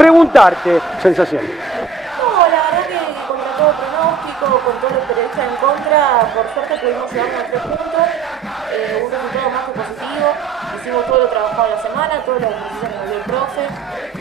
preguntarte, sensación. No, la verdad que contra todo pronóstico, con todo lo que derecha en contra, por suerte pudimos llevarnos a tres puntos, eh, un resultado más que positivo, hicimos todo lo trabajado la semana, todo lo que nos dio el profe,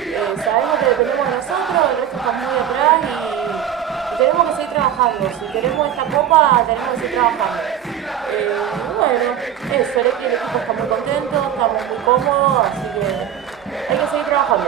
eh, sabemos que dependemos de nosotros, el resto está muy atrás y, y tenemos que seguir trabajando, si queremos esta copa tenemos que seguir trabajando. Eh, bueno, eso, el equipo está muy contento, estamos muy cómodos, así que hay que seguir trabajando.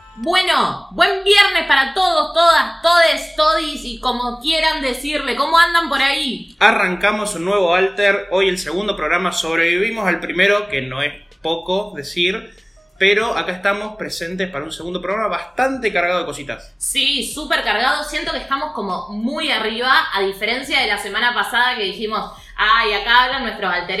Bueno, buen viernes para todos, todas, todes, todis y como quieran decirle. ¿Cómo andan por ahí? Arrancamos un nuevo Alter, hoy el segundo programa, sobrevivimos al primero, que no es poco decir, pero acá estamos presentes para un segundo programa bastante cargado de cositas. Sí, súper cargado. Siento que estamos como muy arriba, a diferencia de la semana pasada que dijimos, ay, acá hablan nuestros alter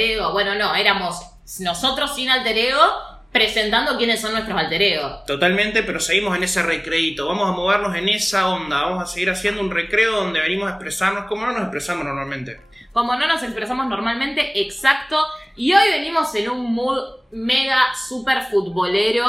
ego. Bueno, no, éramos nosotros sin alter ego presentando quiénes son nuestros alter ego. Totalmente, pero seguimos en ese recreito, vamos a movernos en esa onda, vamos a seguir haciendo un recreo donde venimos a expresarnos como no nos expresamos normalmente. Como no nos expresamos normalmente, exacto. Y hoy venimos en un mood mega super futbolero,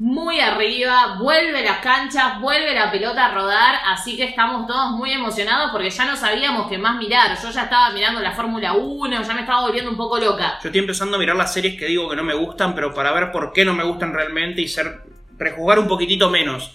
muy arriba, vuelve las canchas, vuelve la pelota a rodar, así que estamos todos muy emocionados porque ya no sabíamos qué más mirar. Yo ya estaba mirando la Fórmula 1, ya me estaba volviendo un poco loca. Yo estoy empezando a mirar las series que digo que no me gustan, pero para ver por qué no me gustan realmente y ser prejugar un poquitito menos.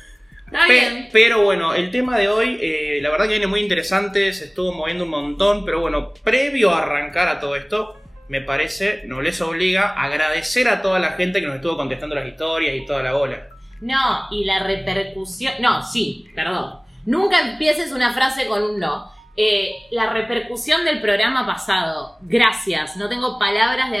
Está Pe- bien. pero bueno, el tema de hoy, eh, la verdad que viene muy interesante, se estuvo moviendo un montón, pero bueno, previo a arrancar a todo esto, me parece, no les obliga a agradecer a toda la gente que nos estuvo contestando las historias y toda la bola. No, y la repercusión. No, sí, perdón. Nunca empieces una frase con un no. Eh, la repercusión del programa pasado. Gracias. No tengo palabras de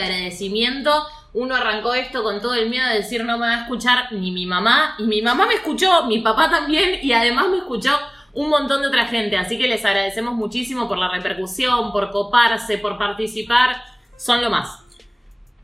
agradecimiento. Uno arrancó esto con todo el miedo de decir no me va a escuchar ni mi mamá. Y mi mamá me escuchó, mi papá también. Y además me escuchó un montón de otra gente. Así que les agradecemos muchísimo por la repercusión, por coparse, por participar. Son lo más.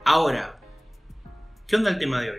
Ahora, ¿qué onda el tema de hoy?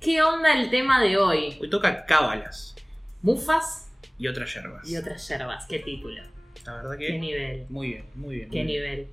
¿Qué onda el tema de hoy? Hoy toca cábalas Mufas y otras yerbas. y otras yerbas. ¿Qué título? La verdad ¿Qué que... nivel? Muy bien, muy bien. ¿Qué muy bien. nivel?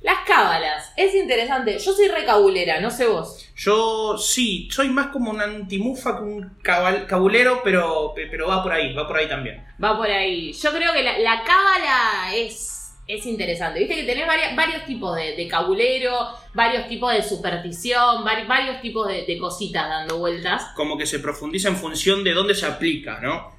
Las cábalas. Es interesante. Yo soy recabulera, no sé vos. Yo sí, soy más como un antimufa que un cabal- cabulero, pero, pero va por ahí, va por ahí también. Va por ahí. Yo creo que la, la cábala es, es interesante. Viste que tenés varias- varios tipos de, de cabulero, varios tipos de superstición, vari- varios tipos de, de cositas dando vueltas. Como que se profundiza en función de dónde se aplica, ¿no?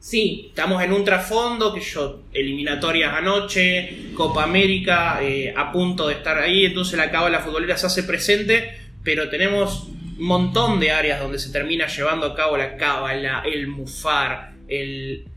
Sí, Estamos en un trasfondo que yo, eliminatorias anoche, Copa América, eh, a punto de estar ahí, entonces la cábala futbolera se hace presente, pero tenemos un montón de áreas donde se termina llevando a cabo la cábala, el mufar, el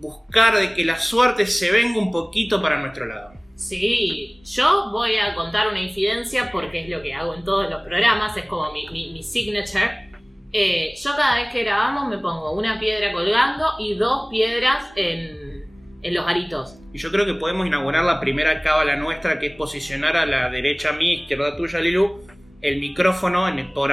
buscar de que la suerte se venga un poquito para nuestro lado. Sí, yo voy a contar una infidencia porque es lo que hago en todos los programas, es como mi, mi- mi signature. Eh, yo cada vez que grabamos me pongo una piedra colgando y dos piedras en, en los aritos. Y yo creo que podemos inaugurar la primera cábala nuestra, que es posicionar a la derecha mía, izquierda tuya, Lilu, el micrófono, en, por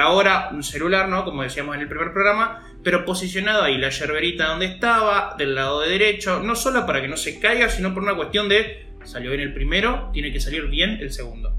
ahora un celular, ¿no? Como decíamos en el primer programa, pero posicionado ahí, la yerberita donde estaba, del lado de derecho, no solo para que no se caiga, sino por una cuestión de, salió bien el primero, tiene que salir bien el segundo.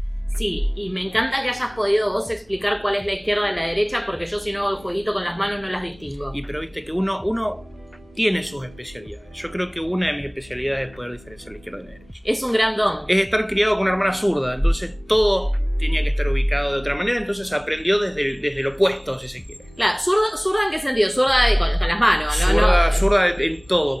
Sí, y me encanta que hayas podido vos explicar cuál es la izquierda y la derecha porque yo si no hago el jueguito con las manos no las distingo. Y pero viste que uno, uno tiene sus especialidades. Yo creo que una de mis especialidades es poder diferenciar la izquierda de la derecha. Es un gran don. es estar criado con una hermana zurda, entonces todo tenía que estar ubicado de otra manera, entonces aprendió desde desde el opuesto, si se quiere. Claro, ¿zurda, zurda en qué sentido? Zurda de- con, con las manos, ¿no? Zurda, no. zurda en todo,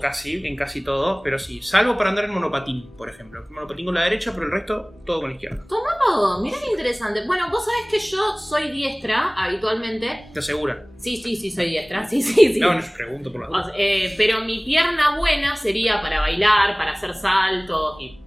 casi, en casi todo, pero sí, salvo para andar en monopatín, por ejemplo. Monopatín con la derecha, pero el resto todo con la izquierda. Toma todo, mira qué interesante. Bueno, vos sabés que yo soy diestra habitualmente. ¿Te asegura? Sí, sí, sí, soy diestra. Sí, sí, sí. No, no, pregunto por la O duda. sea, eh, pero mi pierna buena sería para bailar, para hacer saltos y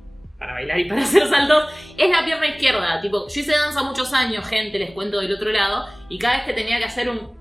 para bailar y para hacer saltos es la pierna izquierda. Tipo, yo hice danza muchos años, gente, les cuento del otro lado, y cada vez que tenía que hacer un.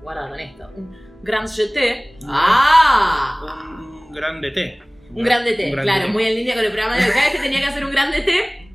Guarda con esto, un grand jeté. ¡Ah! Un, un gran DT. Un gran DT, Un gran claro, muy en línea con el programa de hoy. Cada vez que tenía que hacer un gran DT,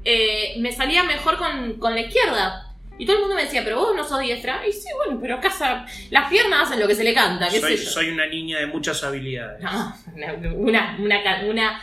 eh, me salía mejor con, con la izquierda. Y todo el mundo me decía, pero vos no sos diestra. Y sí, bueno, pero casa, las piernas hacen lo que se le canta, qué Soy, sé yo. soy una niña de muchas habilidades. No, una, una, una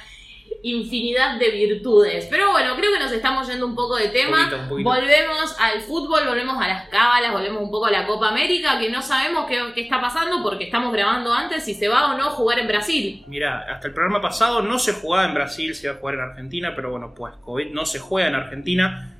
infinidad de virtudes. Pero bueno, creo que nos estamos yendo un poco de tema. Un poquito, un poquito. Volvemos al fútbol, volvemos a las cábalas, volvemos un poco a la Copa América, que no sabemos qué, qué está pasando porque estamos grabando antes si se va o no a jugar en Brasil. Mira, hasta el programa pasado no se jugaba en Brasil, se iba a jugar en Argentina, pero bueno, pues COVID no se juega en Argentina.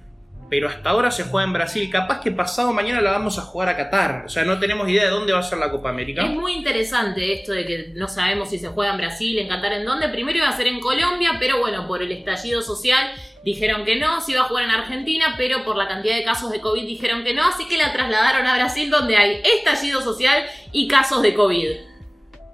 Pero hasta ahora se juega en Brasil. Capaz que pasado mañana la vamos a jugar a Qatar. O sea, no tenemos idea de dónde va a ser la Copa América. Es muy interesante esto de que no sabemos si se juega en Brasil, en Qatar, en dónde. Primero iba a ser en Colombia, pero bueno, por el estallido social dijeron que no. Se iba a jugar en Argentina, pero por la cantidad de casos de COVID dijeron que no. Así que la trasladaron a Brasil, donde hay estallido social y casos de COVID.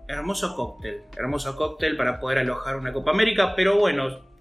Hermoso cóctel. Hermoso cóctel para poder alojar una Copa América. Pero bueno,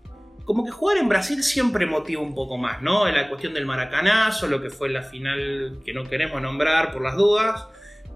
como que jugar en Brasil siempre motiva un poco más, ¿no? La cuestión del maracanazo, lo que fue la final que no queremos nombrar por las dudas.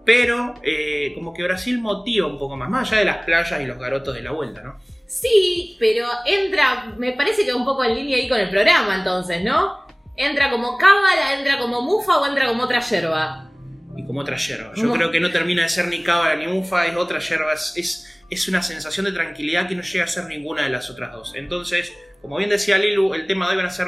Pero eh, como que Brasil motiva un poco más, más allá de las playas y los garotos de la vuelta, ¿no? Sí, pero entra, me parece que un poco en línea ahí con el programa entonces, ¿no? Entra como cábala, entra como mufa o entra como otra yerba. y como otra yerba. Yo creo que no termina de ser ni cábala ni mufa, es otra yerba, es, es, es una sensación de tranquilidad que no llega a ser ninguna de las otras dos. Entonces, como bien decía Lilu, el tema de hoy van a ser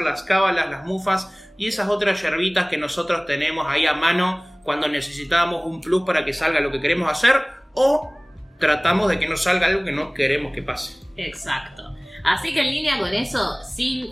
las cábalas, las mufas y esas otras yerbitas que nosotros tenemos ahí a mano cuando necesitamos un plus para que salga lo que queremos hacer o tratamos de que no salga algo que no queremos que pase. Exacto. Así que en línea con eso, sin,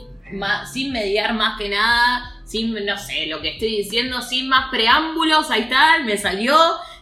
sin mediar más que nada, sin, no sé, lo que estoy diciendo, sin más preámbulos, ahí está, me salió.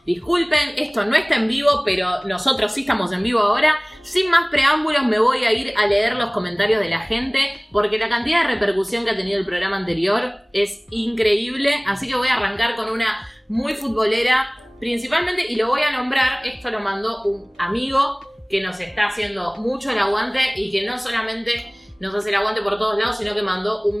Disculpen, esto no está en vivo, pero nosotros sí estamos en vivo ahora. Sin más preámbulos, me voy a ir a leer los comentarios de la gente, porque la cantidad de repercusión que ha tenido el programa anterior es increíble. Así que voy a arrancar con una muy futbolera, principalmente, y lo voy a nombrar, esto lo mandó un amigo que nos está haciendo mucho el aguante y que no solamente nos hace el aguante por todos lados, sino que mandó un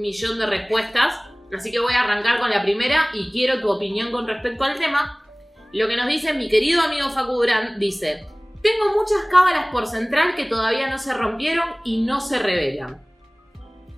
millón de respuestas. Así que voy a arrancar con la primera y quiero tu opinión con respecto al tema. Lo que nos dice mi querido amigo Facu Durán dice: Tengo muchas cábalas por central que todavía no se rompieron y no se revelan.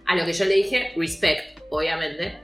A lo que yo le dije, respect, obviamente.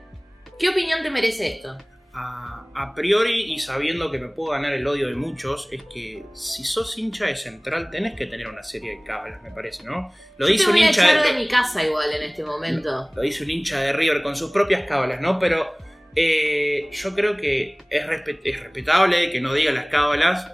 ¿Qué opinión te merece esto? A, a priori y sabiendo que me puedo ganar el odio de muchos, es que si sos hincha de Central tenés que tener una serie de cábalas, me parece, ¿no? Lo Yo dice te un voy a hincha echar de, de mi casa igual en este momento. lo dice un hincha de River con sus propias cábalas, ¿no? Pero eh, yo creo que es, respe- es respetable que no diga las cábalas,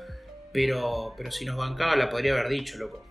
pero, pero si nos bancaba la podría haber dicho, loco.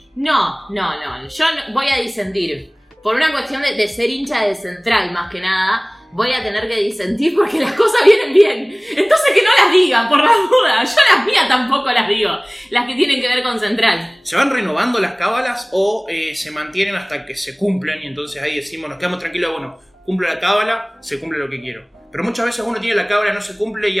No, no, no. Yo voy a disentir. Por una cuestión de, de ser hincha de central, más que nada, voy a tener que disentir porque las cosas vienen bien. Entonces que no las digan, por las dudas. Yo las mías tampoco las digo. Las que tienen que ver con central. ¿Se van renovando las cábalas o eh, se mantienen hasta que se cumplen y entonces ahí decimos, nos quedamos tranquilos, bueno, cumple la cábala, se cumple lo que quiero? Pero muchas veces uno tiene la cábala, no se cumple y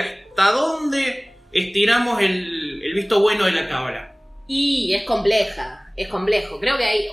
hasta dónde estiramos el, el visto bueno de la cábala. Y es compleja, es complejo. Creo que hay.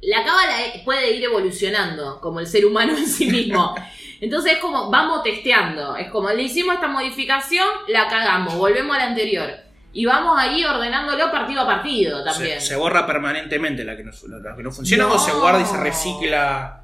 La cábala puede ir evolucionando como el ser humano en sí mismo. Entonces es como, vamos testeando. Es como, le hicimos esta modificación, la cagamos, volvemos a la anterior. Y vamos ahí ordenándolo partido a partido también. Se, se borra permanentemente la que no, la que no funciona No. o se guarda y se recicla.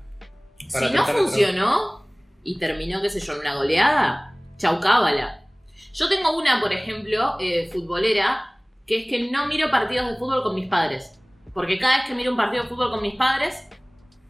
Para si no funcionó y terminó, qué sé yo, en una goleada, chau cábala. Yo tengo una, por ejemplo, eh, futbolera, que es que no miro partidos de fútbol con mis padres. Porque cada vez que miro un partido de fútbol con mis padres,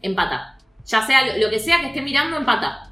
empata. Ya sea lo- que sea que esté mirando, empata.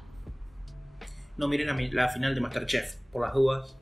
No miren la, la final de Masterchef, por las dudas.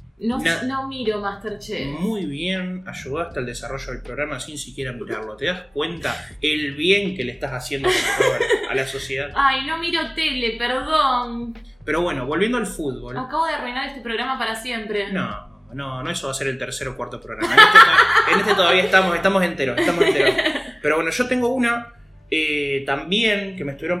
No, Na- no miro Masterchef. Muy bien, ayudaste al desarrollo del programa sin siquiera mirarlo. ¿Te das cuenta el bien que le estás haciendo a la sociedad? Ay, no miro tele, perdón. Pero bueno, volviendo al fútbol. Acabo de arruinar este programa para siempre. No, no, no, eso va a ser el tercer o cuarto programa. En este, en este todavía estamos, estamos enteros, estamos enteros. Pero bueno, yo tengo una eh, también que me estuvieron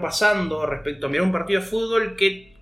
pasando respecto a mirar un partido de fútbol que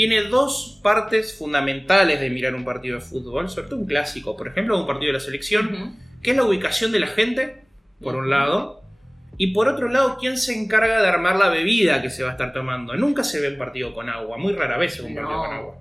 tiene dos partes fundamentales de mirar un partido de fútbol, sobre todo un clásico, por ejemplo, un partido de la selección, que es la ubicación de la gente, por un lado, y por otro lado, quién se encarga de armar la bebida que se va a estar tomando. Nunca se ve un partido con agua, muy rara vez se ve un partido con agua.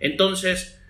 Entonces,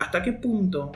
¿hasta qué punto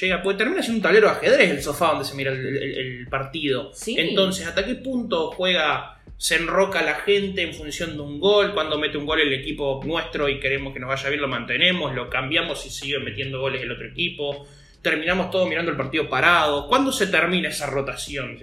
llega? Porque termina siendo un tablero de ajedrez el sofá donde se mira el, el- el partido. Sí. Entonces, ¿hasta qué punto juega se enroca la gente en función de un gol. Cuando mete un gol el equipo nuestro y queremos que nos vaya bien, lo mantenemos, lo cambiamos y sigue metiendo goles el otro equipo. Terminamos todos mirando el partido parado. ¿Cuándo se termina esa rotación?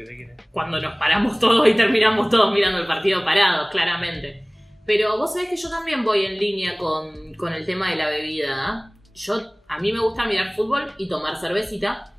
Cuando nos paramos todos y terminamos todos mirando el partido parado, claramente. Pero vos sabés que yo también voy en línea con, con el tema de la bebida. Yo, a mí me gusta mirar fútbol y tomar cervecita.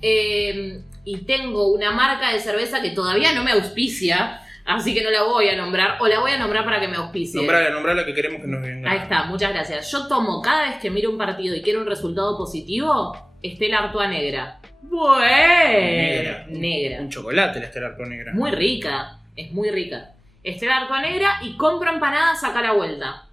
Eh, y tengo una marca de cerveza que todavía no me auspicia, así que no la voy a nombrar, o la voy a nombrar para que me auspicie. Nombrala, nombrala que queremos que nos venga. Ahí está, muchas gracias. Yo tomo cada vez que miro un partido y quiero un resultado positivo, Estela Artois Negra. Bueno, Negra. negra. Un chocolate la Estela Artois Negra. Muy rica, es muy rica. Estela Artois Negra y compro empanadas acá a la vuelta.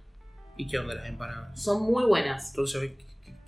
¿Y qué onda las empanadas? Son muy buenas. Entonces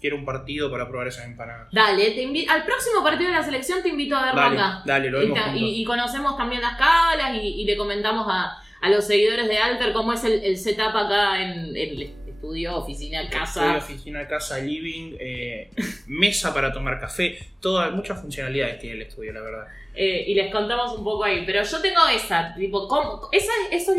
quiero un partido para probar esas empanadas. Dale, te invi- al próximo partido de la selección te invito a verlo Dale, acá. dale, lo vemos y- y conocemos también las cábalas y, y le comentamos a, a los seguidores de Alter cómo es el, el setup acá en, en el estudio, oficina, casa. Estudio, oficina, casa, living, eh, mesa para tomar café, todas, muchas funcionalidades tiene el estudio, la verdad. Eh, y les contamos un poco ahí. Pero yo tengo esa, tipo, ¿cómo- esa, eso es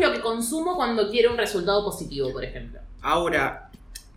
lo que consumo cuando quiero un resultado positivo, por ejemplo. Ahora,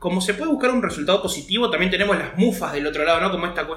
como se puede buscar un resultado positivo, también tenemos las mufas del otro lado, ¿no? Como esta.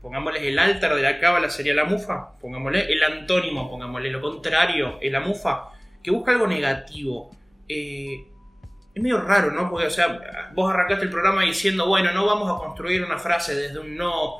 Pongámosle el altar de la cábala sería la mufa, pongámosle el antónimo, pongámosle lo contrario, la mufa, que busca algo negativo. Eh, es medio raro, ¿no? Porque, o sea, vos arrancaste el programa diciendo, bueno, no vamos a construir una frase desde un no,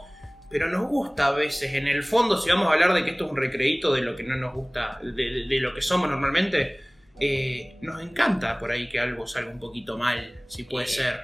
pero nos gusta a veces, en el fondo, si vamos a hablar de que esto es un recreíto de lo que no nos gusta, de lo que somos normalmente, eh, nos encanta por ahí que algo salga un poquito mal, si puede Eh, ser.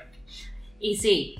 Y sí,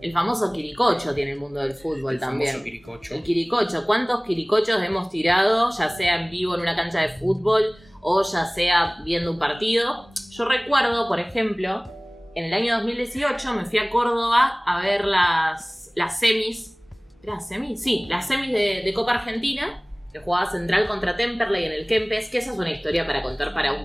el famoso quiricocho tiene el mundo del fútbol El también. famoso quiricocho. El quiricocho, ¿cuántos quiricochos hemos tirado, ya sea en vivo en una cancha de fútbol o ya sea viendo un partido? Yo recuerdo, por ejemplo, en el año 2018 me fui a Córdoba a ver las, las semis. ¿Era semis? Sí, las semis de, de Copa Argentina, que jugaba Central contra Temperley en el Kempes, que esa es una historia para contar para un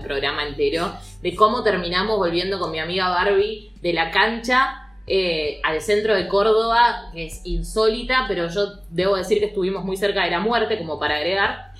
programa entero, de cómo terminamos volviendo con mi amiga Barbie de la cancha eh, al centro de Córdoba, que es insólita, pero yo debo decir que estuvimos muy cerca de la muerte, como para agregar.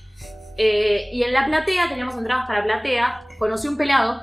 Eh, y en la platea, teníamos entradas para platea, conocí un pelado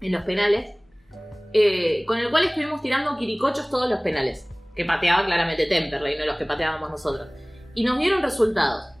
en los penales, eh, con el cual estuvimos tirando quiricochos todos los penales, que pateaba claramente Temperley, no los que pateábamos nosotros. Y nos dieron resultados.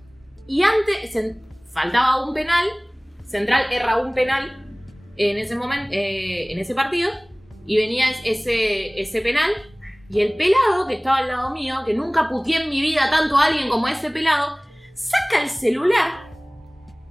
Y antes, faltaba un penal, Central erra un penal en ese momento, en ese partido, y venía es- ese, ese penal, y el pelado que estaba al lado mío, que nunca puteé en mi vida tanto a alguien como ese pelado, saca el celular,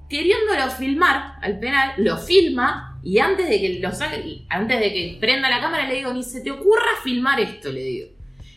queriéndolo filmar al penal, lo filma, y antes de que lo saque, antes de que prenda la cámara, le digo, ni se te ocurra filmar esto, le digo.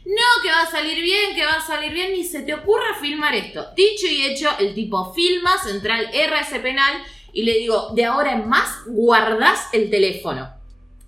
No, que va a salir bien, que va a salir bien, ni se te ocurra filmar esto. Dicho y hecho, el tipo filma, Central erra ese penal, y le digo, de ahora en más, guardás el teléfono.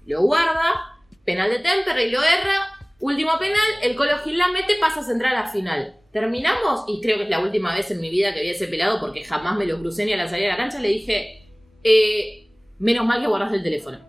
Lo guarda, penal de Temperley, lo erra, último penal, el Colo Gil la mete, pasa a Central a final. Terminamos, y creo que es la última vez en mi vida que vi ese pelado, porque jamás me lo crucé ni a la salida de la cancha, le dije, eh, menos mal que guardaste el teléfono.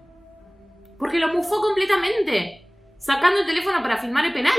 Porque lo mufó completamente, sacando el teléfono para filmar el penal.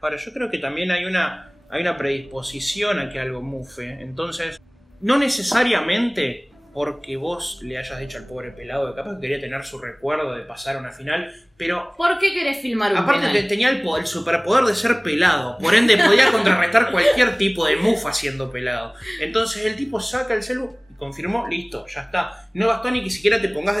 Ahora, yo creo que también hay una, hay una predisposición a que algo mufe. Entonces, no necesariamente porque vos le hayas dicho al pobre pelado que capaz que quería tener su recuerdo de pasar a una final, pero ¿Por qué querés filmar un aparte penal? que tenía el, po- el superpoder de ser pelado, por ende podía contrarrestar cualquier tipo de mufa siendo pelado. Entonces el tipo saca el celu confirmó, listo, ya está. No bastó ni que siquiera te pongas a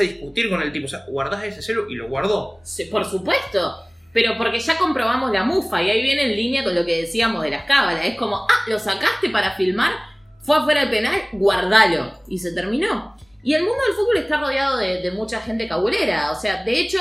discutir con el tipo, o sea, guardás ese celu y lo guardó. Por supuesto. Pero porque ya comprobamos la mufa y ahí viene en línea con lo que decíamos de las cábalas. Es como, ah, lo sacaste para filmar, fue afuera del penal, guardalo. Y se terminó. Y el mundo del fútbol está rodeado de, de mucha gente cabulera. O sea, de hecho,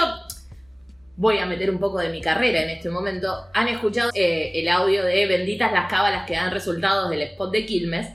voy a meter un poco de mi carrera en este momento. Han escuchado eh, el audio de Benditas las cábalas que dan resultados del spot de Quilmes.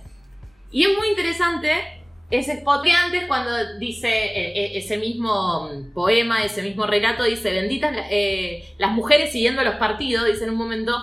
Y es muy interesante ese spot que antes cuando dice eh, eh, ese mismo mm, poema, ese mismo relato, dice benditas eh, las mujeres siguiendo los partidos, dice en un momento,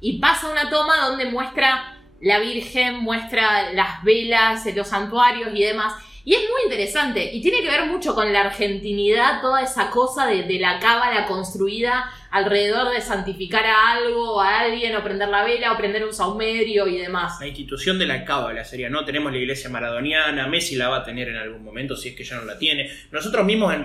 y pasa una toma donde muestra la Virgen, muestra las velas, los santuarios y demás. Y es muy interesante y tiene que ver mucho con la argentinidad, toda esa cosa de, de la cábala construida alrededor de santificar a algo, a alguien, o prender la vela, o prender un saumerio y demás. La institución de la cábala sería, ¿no? Tenemos la iglesia maradoniana, Messi la va a tener en algún momento, si es que ya no la tiene. Nosotros mismos en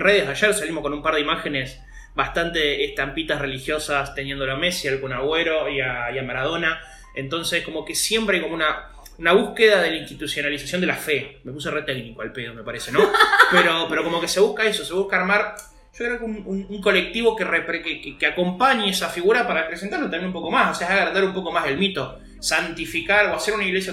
redes ayer salimos con un par de imágenes bastante estampitas religiosas teniendo a Messi, al Kun Agüero y a, y a Maradona. Entonces, como que siempre hay como una, una búsqueda de la institucionalización de la fe. Me puse re técnico al pedo, me parece, ¿no? Pero, pero como que se busca eso, se busca armar, yo creo que un, un- un colectivo que, repre- que, que- que acompañe esa figura para acrecentarlo también un poco más, o sea, agrandar un poco más el mito, santificar o hacer una iglesia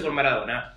con Maradona.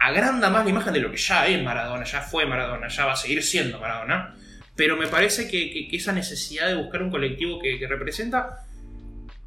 Agranda más la imagen de lo que ya es Maradona, ya fue Maradona, ya va a seguir siendo Maradona. Pero me parece que, que- que esa necesidad de buscar un colectivo que, que representa,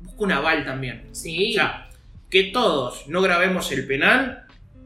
busca un aval también. Sí. O sea, que todos no grabemos el penal,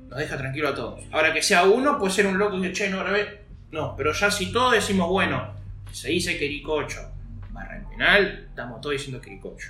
nos deja tranquilo a todos. Ahora que sea uno, puede ser un loco que che, no grabé. No, pero ya si todos decimos, bueno, se dice Quericocho, barra el penal, estamos todos diciendo Quericocho.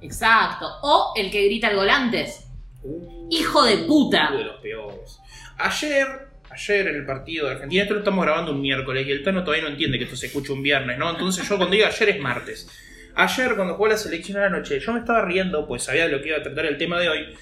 Exacto. O el que grita el gol antes. Uh, Hijo de puta. De los peores. Ayer, ayer en el partido de Argentina, esto lo estamos grabando un miércoles y el Tano todavía no entiende que esto se escucha un viernes, ¿no? Entonces yo cuando digo ayer es martes. Ayer cuando jugó la selección a la noche, yo me estaba riendo, pues sabía de lo que iba a tratar el tema de hoy.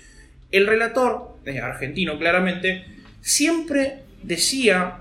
El relator, eh, argentino claramente, siempre decía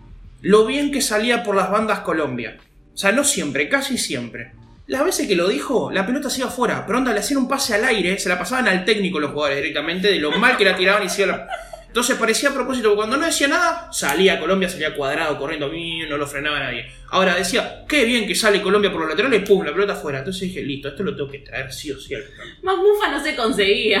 lo bien que salía por las bandas Colombia. O sea, no siempre, casi siempre. Las veces que lo dijo, la pelota se iba afuera, pero onda, le hacían un pase al aire, se la pasaban al técnico los jugadores directamente, de lo mal que la tiraban y se la... Entonces parecía a propósito, porque cuando no decía nada, salía Colombia, salía cuadrado, corriendo, no lo frenaba nadie. Ahora decía, qué bien que sale Colombia por los laterales, pum, la pelota afuera. Entonces dije, listo, esto lo tengo que traer sí o sí al. Más mufa no se conseguía.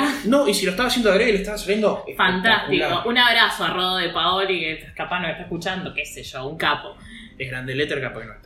No, y si lo estaba haciendo de le estaba saliendo Fantástico. Un abrazo a Rodo de Paoli, que capaz no está escuchando, qué sé yo, un capo. Es grande letter, capaz que no está.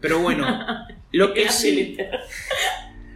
Pero bueno, lo que sí,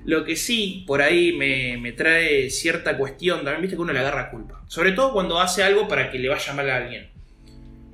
lo que sí por ahí me, me trae cierta cuestión, también viste que uno le agarra culpa. Sobre todo cuando hace algo para que le vaya mal a alguien.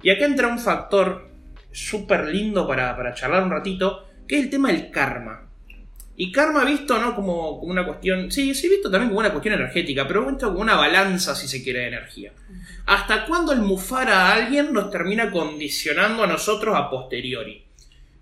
Y acá entra un factor súper lindo para, para charlar un ratito, que es el tema del karma. Y karma visto, ¿no? Como, como una cuestión. Sí, sí, visto también como una cuestión energética, pero visto como una balanza, si se quiere, de energía. ¿Hasta cuándo el mufar a alguien nos termina condicionando a nosotros a posteriori?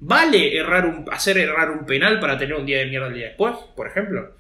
¿Vale errar hacer errar un penal para tener un día de mierda el día después, por ejemplo?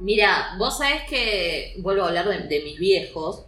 Mira, vos sabés que, vuelvo a hablar de, mis viejos,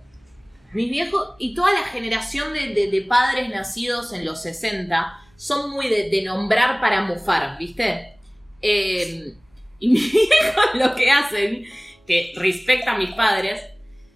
mis viejos y toda la generación de, padres nacidos en los 60 son muy de, nombrar para mufar, ¿viste? Eh, y mis viejos lo que hacen, que respecta a mis padres,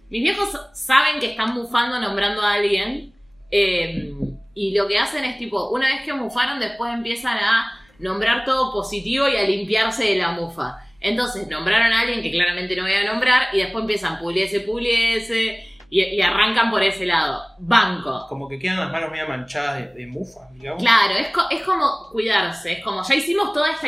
mis viejos saben que están mufando nombrando a alguien eh, y lo que hacen es tipo, una vez que mufaron, después empiezan a nombrar todo positivo y a limpiarse de la mufa. Entonces nombraron a alguien que claramente no voy a nombrar y después empiezan puliese, puliese y, y arrancan por ese lado. Banco. Como que quedan las manos medio manchadas de, de mufa, digamos. Claro, es, co- es como cuidarse, es como ya hicimos toda esta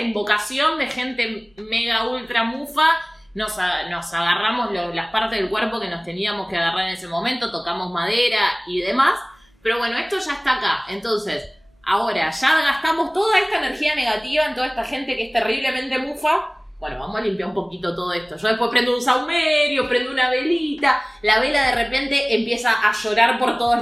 invocación de gente mega ultra mufa, nos, a- nos agarramos lo- las partes del cuerpo que nos teníamos que agarrar en ese momento, tocamos madera y demás, pero bueno, esto ya está acá, entonces ahora ya gastamos toda esta energía negativa en toda esta gente que es terriblemente mufa. Bueno, vamos a limpiar un poquito todo esto. Yo después prendo un saumerio, prendo una velita. La vela de repente empieza a llorar por todos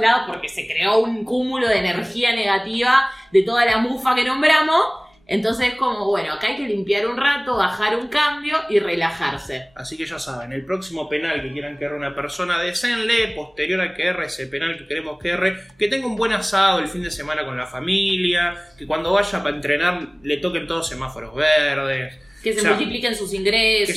lados porque se creó un cúmulo de energía negativa de toda la mufa que nombramos. Entonces es como, bueno, acá hay que limpiar un rato, bajar un cambio y relajarse. Así que ya saben, el próximo penal que quieran que erre una persona, desenle posterior a que erre ese penal que queremos que erre, que tenga un buen asado el fin de semana con la familia, que cuando vaya para entrenar le toquen todos semáforos verdes, Que se O sea, multipliquen sus que ingresos.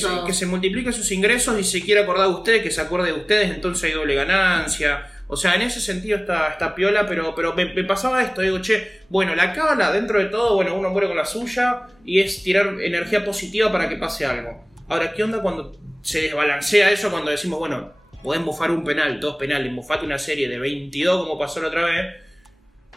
se, que se multipliquen sus ingresos y se quiera acordar de ustedes, que se acuerde de ustedes, entonces hay doble ganancia. O sea, en ese sentido está, está piola, pero, pero me, pasaba esto, digo, che, bueno, la cábala dentro de todo, bueno, uno muere con la suya y es tirar energía positiva para que pase algo. Ahora, ¿qué onda cuando se desbalancea eso cuando decimos, bueno, podés bufar un penal, dos penales, bufate una serie de 22 como pasó la otra vez?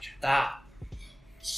Ya está.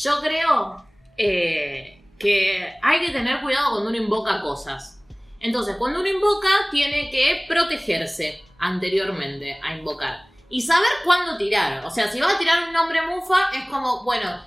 Yo creo eh, que hay que tener cuidado cuando uno invoca cosas. Entonces, cuando uno invoca, tiene que protegerse anteriormente a invocar. Y saber cuándo tirar. O sea, si va a tirar un nombre mufa, es como, bueno,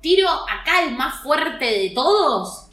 tiro acá el más fuerte de todos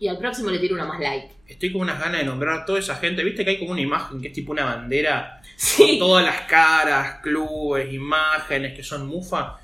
y al próximo le tiro uno más light. Estoy con unas ganas de nombrar a toda esa gente. ¿Viste que hay como una imagen que es tipo una bandera con todas las caras, clubes, imágenes que son mufa?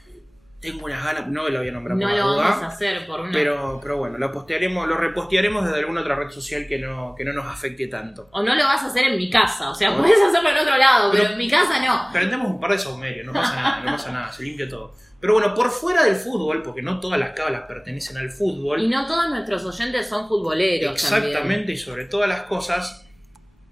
Tengo unas ganas, no lo voy a nombrar No por lo duda, vamos a hacer por una. pero, pero bueno, lo postearemos, lo repostearemos desde alguna otra red social que no, que no nos afecte tanto. O no lo vas a hacer en mi casa. O sea, Bueno. puedes hacerlo en otro lado, pero, Pero- en mi casa no. Prendemos un par de saumerios, no pasa nada, no pasa nada, se limpia todo. Pero bueno, por fuera del fútbol, porque no todas las cábalas pertenecen al fútbol, Y no todos nuestros oyentes son futboleros. exactamente también. y sobre todas las cosas,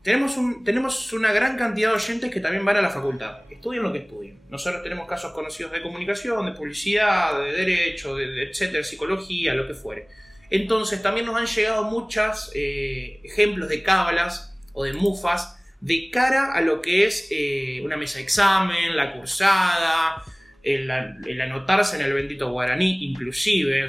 tenemos, un, tenemos una gran cantidad de oyentes que también van a la facultad, estudien lo que estudien. Nosotros tenemos casos conocidos de comunicación, de publicidad, de derecho, de, de etcétera, psicología, lo que fuere. Entonces también nos han llegado muchos ejemplos de cábalas o de mufas de cara a lo que es eh, una mesa de examen, la cursada, el, el anotarse en el bendito guaraní, inclusive, o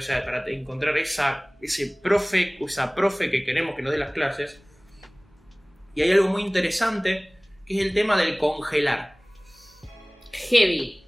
sea, para encontrar esa, ese profe, esa profe que queremos que nos dé las clases. Y hay algo muy interesante, que es el tema del congelar. Heavy.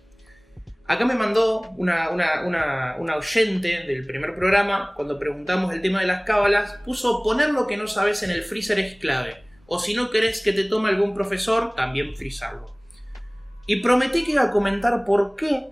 Acá me mandó una, una, una, una oyente del primer programa, cuando preguntamos el tema de las cábalas, puso poner lo que no sabes en el freezer es clave. O si no querés que te tome algún profesor, también frizarlo. Y prometí que iba a comentar por qué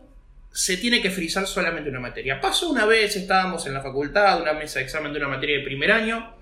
se tiene que frizar solamente una materia. Pasó una vez, estábamos en la facultad, una mesa de examen de una materia de primer año,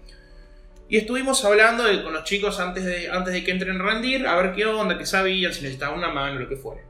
y estuvimos hablando con los chicos antes de, antes de que entren a rendir, a ver qué onda, qué sabían, si necesitaban una mano, lo que fuera.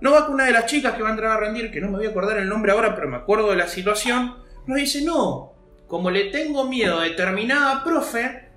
No va con una de las chicas que va a entrar a rendir, que no me voy a acordar el nombre ahora, pero me acuerdo de la situación, nos dice, no, como le tengo miedo a determinada profe,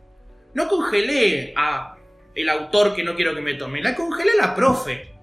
no congelé a el autor que no quiero que me tome, la congelé a la profe.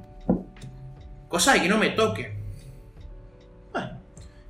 Cosa de que no me toque.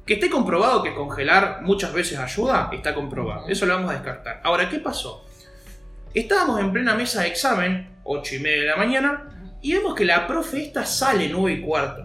Que esté comprobado que congelar muchas veces ayuda, está comprobado. Eso lo vamos a descartar. Ahora, ¿qué pasó? Estábamos en plena mesa de examen, 8 y media de la mañana, y vemos que la profe esta sale 9 y cuarto.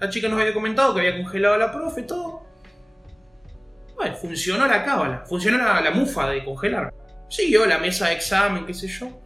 La chica nos había comentado que había congelado a la profe, todo. Bueno, funcionó la cábala, funcionó la, la mufa de congelar. Siguió la mesa de examen, qué sé yo.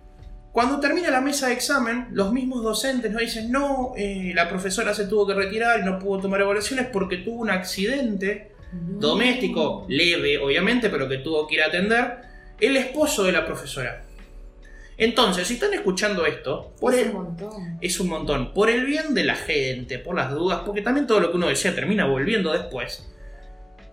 Cuando termina la mesa de examen, los mismos docentes nos dicen, no, eh, la profesora se tuvo que retirar y no pudo tomar evaluaciones porque tuvo un accidente doméstico, leve obviamente, pero que tuvo que ir a atender, el esposo de la profesora. Entonces, si están escuchando esto, por Es el, un montón. es un montón. Por el bien de la gente, por las dudas, porque también todo lo que uno desea termina volviendo después.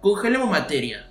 Congelemos materia.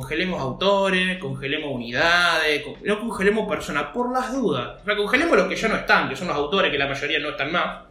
Congelemos autores, congelemos unidades, con- no congelemos personas, por las dudas. O sea, congelemos los que ya no están, que son los autores, que la mayoría no están más.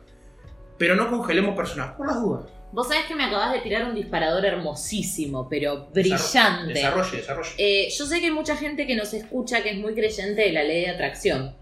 Pero no congelemos personas, por las dudas. Vos sabés que me acabas de tirar un disparador hermosísimo, pero brillante. Desarrolle, desarrolle. Eh, yo sé que hay mucha gente que nos escucha que es muy creyente de la ley de atracción.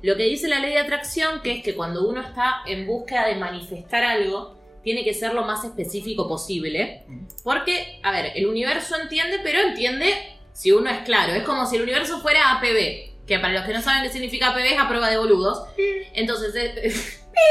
Lo que dice la ley de atracción, que es que cuando uno está en búsqueda de manifestar algo, tiene que ser lo más específico posible. Porque, a ver, el universo entiende, pero entiende si uno es claro. Es como si el universo fuera APB, que para los que no saben qué significa APB es a prueba de boludos. Entonces, eh,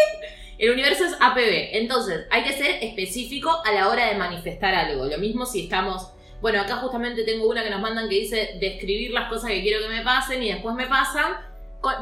el universo es APB. Entonces, hay que ser específico a la hora de manifestar algo. Lo mismo si estamos bueno, acá justamente tengo una que nos mandan que dice describir las cosas que quiero que me pasen y después me pasan.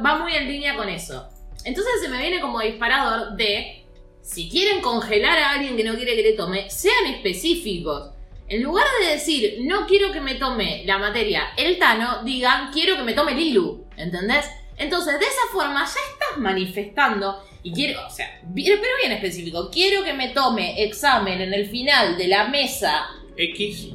Va muy en línea con eso. Entonces se me viene como disparador de, si quieren congelar a alguien que no quiere que le tome, sean específicos. En lugar de decir, no quiero que me tome la materia el Tano, digan, quiero que me tome Lilu. ¿Entendés? Entonces, de esa forma ya estás manifestando y quiero, o sea, bien- pero bien específico, quiero que me tome examen en el final de la mesa X.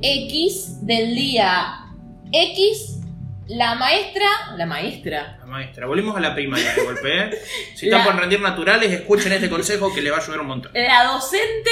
X del día X, la maestra, la maestra, La maestra. Volvemos a la primaria de golpe, ¿eh? Si La- están por rendir naturales, escuchen este consejo que les va a ayudar un montón. la docente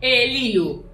eh, Lilu.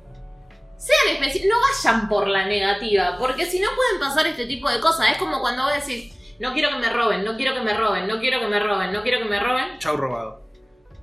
Sean específicos, no vayan por la negativa, porque si no pueden pasar este tipo de cosas. Es como cuando vos decís, no quiero que me roben, no quiero que me roben, no quiero que me roben, no quiero que me roben. Chau robado.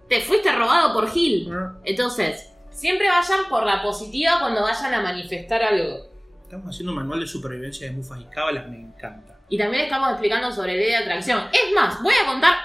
Te fuiste robado por Gil. Entonces, siempre vayan por la positiva cuando vayan a manifestar algo. Estamos haciendo un manual de supervivencia de mufas y cábalas, me encanta. Y también estamos explicando sobre ley de atracción. Es más, voy a contar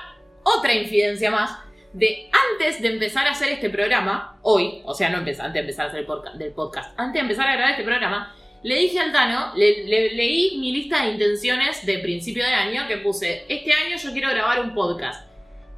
otra infidencia más de antes de empezar a hacer este programa, hoy, o sea, no antes de empezar a hacer el podcast, del podcast, antes de empezar a grabar este programa, le dije al Tano, le- leí mi lista de intenciones de principio de año que puse, este año yo quiero grabar un podcast.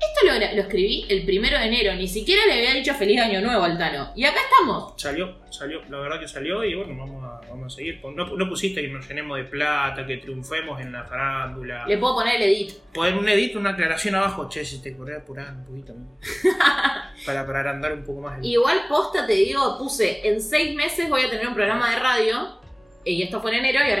Esto lo, lo escribí el primero de enero, ni siquiera le había dicho feliz año nuevo al Tano. Y acá estamos. Salió, salió, la verdad que salió y bueno, vamos a, vamos a seguir. No, no pusiste que nos llenemos de plata, que triunfemos en la farándula. Le puedo poner el edit. Poner un edit, una aclaración abajo, che, si te podés apurar un poquito. ¿no? para, para agrandar un poco más el... Igual posta te digo, puse, en seis meses voy a tener un programa de radio. Y esto fue en enero y ahora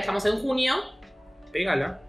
estamos en junio. Pégala.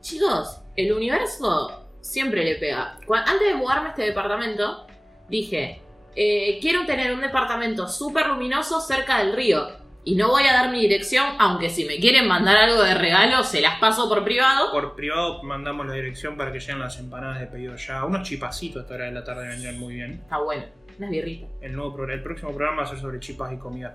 Chicos, el universo siempre le pega. Cu- Antes de mudarme a este departamento, dije, eh, quiero tener un departamento súper luminoso cerca del río. Y no voy a dar mi dirección, aunque si me quieren mandar algo de regalo, se las paso por privado. Por privado mandamos la dirección para que lleguen las empanadas de pedido ya. Unos chipacitos a esta hora de la tarde vendrían muy bien. Está bueno, unas birritas. El, nuevo el próximo programa va a ser sobre chipas y comidas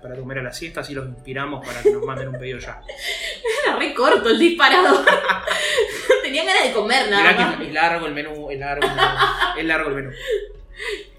para comer a la siesta, así los inspiramos para que nos manden un pedido ya. Era re corto el disparado. Tenía ganas de comer nada Mirá más. que es largo el menú, es largo el menú. Es largo el menú.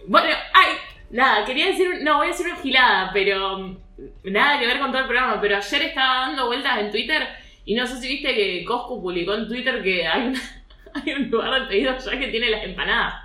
Bueno, ay, nada, quería decir, no, voy a decir una gilada, pero mm, nada que ver con todo el programa, pero ayer estaba dando vueltas en Twitter y no sé si viste que Costco publicó en Twitter que hay, una- hay un lugar de pedido ya que tiene las empanadas.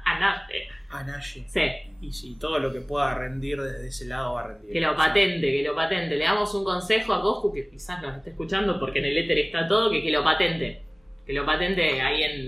Anache. Anashi. Sí, Y si todo lo que pueda rendir desde ese lado va a rendir. que lo patente, que lo patente. Le damos un consejo a Costco que quizás nos esté escuchando porque en el éter está todo, que, que lo patente. Que lo patente ahí en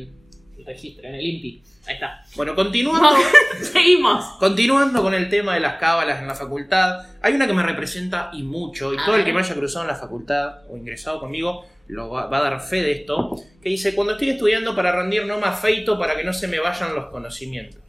el registro, en el INPI. Ahí está. Bueno, continuando. Seguimos. Continuando con el tema de las cábalas en la facultad, hay una que me representa y mucho, y A todo el que me haya cruzado en la facultad o ingresado conmigo lo va, va a dar fe de esto, que dice, cuando estoy estudiando para rendir no me afeito para que no se me vayan los conocimientos.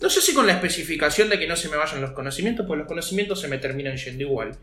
No sé si con la especificación de que no se me vayan los conocimientos, pues los conocimientos se me terminan yendo igual.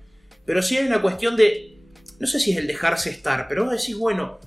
Pero sí hay una cuestión de, no sé si es el dejarse estar, pero vos decís, bueno,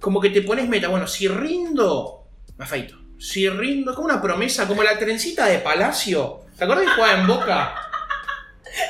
como que te pones meta, bueno, si rindo, me afeito. Si rindo, como una promesa, como la trencita de Palacio. ¿Te acuerdas que jugaba en Boca?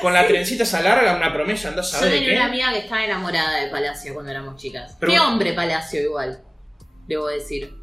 Con la trencita esa larga, una promesa, andás a Yo ver de tenía una amiga que estaba enamorada de Palacio cuando éramos chicas. Pero- qué hombre Palacio igual, debo decir.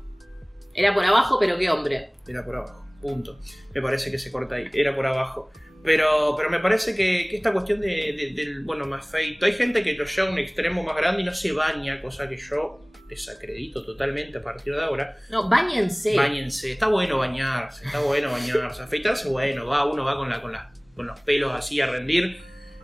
Era por abajo, pero qué hombre. Era por abajo, punto. Me parece que se corta ahí, era por abajo. Pero, pero me parece que, que esta cuestión de, de- del, bueno, me afeito. Hay gente que lo lleva a un extremo más grande y no se baña, cosa que yo desacredito totalmente a partir de ahora. No, bañense. Báñense, está bueno bañarse, está bueno bañarse. Afeitarse, bueno, va, uno va con, la, con, la- con los pelos así a rendir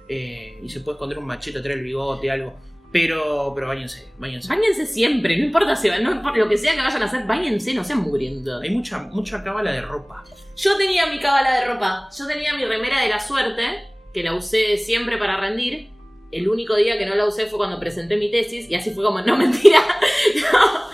eh, y se puede esconder un machete atrás del bigote, algo. Pero, pero bañense, bañense. Báñense siempre, no importa si no importa lo que sea que vayan a hacer, bañense, no sean mugrientos. Hay mucha, mucha cábala de ropa. Yo tenía mi cábala de ropa. Yo tenía mi remera de la suerte, que la usé siempre para rendir. El único día que no la usé fue cuando presenté mi tesis, y así fue como, no mentira.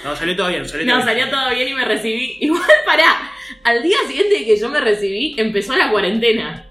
No, salió todo bien, salió No, todo bien. salió todo bien y me recibí. Igual, pará. Al día siguiente que yo me recibí, empezó la cuarentena.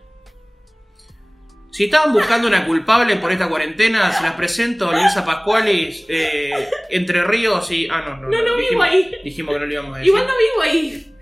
Si estaban buscando una culpable por esta cuarentena, se las presento, Luisa Pascualis, eh, Entre Ríos y... Ah, no, no. No, no vivo dijimos, ahí. Dijimos que no lo íbamos a decir. Igual no vivo ahí.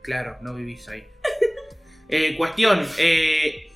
Claro, no vivís ahí. Eh, cuestión, eh,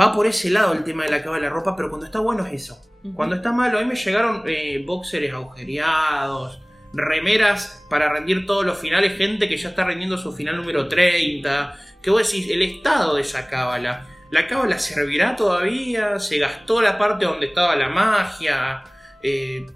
va por ese lado el tema de la cábala de ropa, pero cuando está bueno es eso. Cuando está malo, a mí me llegaron eh, boxers agujereados, remeras para rendir todos los finales, gente que ya está rendiendo su final número 30. Que vos decís, el estado de esa cábala. ¿La cábala servirá todavía? ¿Se gastó la parte donde estaba la magia? Eh,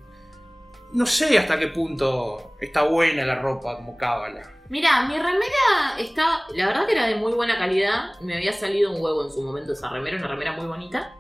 no sé hasta qué punto está buena la ropa como cábala. Mira, mi remera está, la verdad que era de muy buena calidad. Me había salido un huevo en su momento esa remera, una remera muy bonita.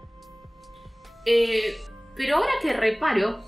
Eh, pero ahora que reparo,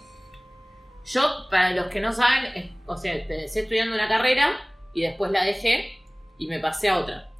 yo, para los que no saben, o sea, empecé estudiando una carrera y después la dejé y me pasé a otra.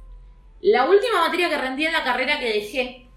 La última materia que rendí en la carrera que dejé,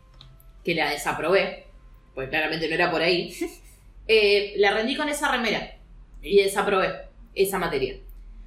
que la desaprobé, pues claramente no era por ahí, eh, la rendí con esa remera y desaprobé esa materia.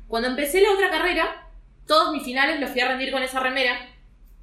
Cuando empecé la otra carrera, todos mis finales los fui a rendir con esa remera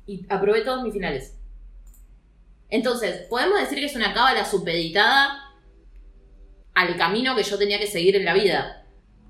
y aprobé todos mis finales. Entonces, ¿podemos decir que es una cábala supeditada al camino que yo tenía que seguir en la vida?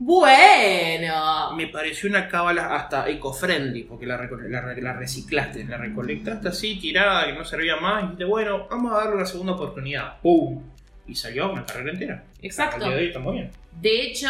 Bueno. Me pareció una cábala hasta eco-friendly, porque la, la re- la reciclaste, la recolectaste así, tirada, que no servía más, y dijiste, bueno, vamos a darle una segunda oportunidad. ¡Pum! Y salió una carrera entera. Exacto. De hoy está muy bien. De hecho,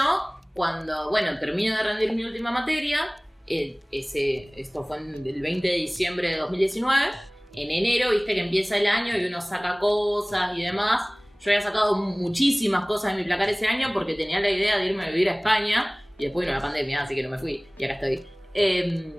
cuando, bueno, termino de rendir mi última materia, ese, esto fue en el 20 de diciembre de 2019, en enero, viste que empieza el año y uno saca cosas y demás. Yo había sacado muchísimas cosas de mi placar ese año porque tenía la idea de irme a vivir a España y después vino la pandemia, así que no me fui. Y acá estoy. Eh,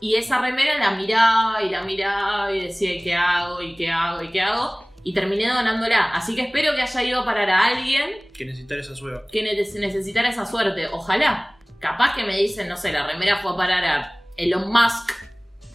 y esa remera la miraba y la miraba y decía, ¿y qué hago? ¿Y qué hago? ¿Y qué hago? Y terminé donándola. Así que espero que haya ido a parar a alguien Que necesitar esa suerte. que ne- necesitara esa suerte. Ojalá. Capaz que me dicen, no sé, la remera fue a parar a Elon Musk.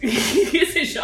¿Qué sé yo?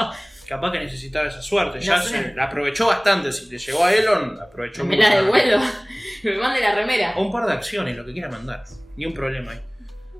Capaz que necesitaba esa suerte. No Ya se la aprovechó bastante. Si le llegó a Elon, aprovechó Me la devuelvo. me mande la remera. O un par de acciones, lo que quiera mandar. Ni un problema ahí.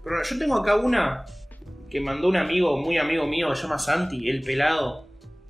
Pero yo tengo acá una que mandó un amigo, muy amigo mío, que se llama Santi, el pelado,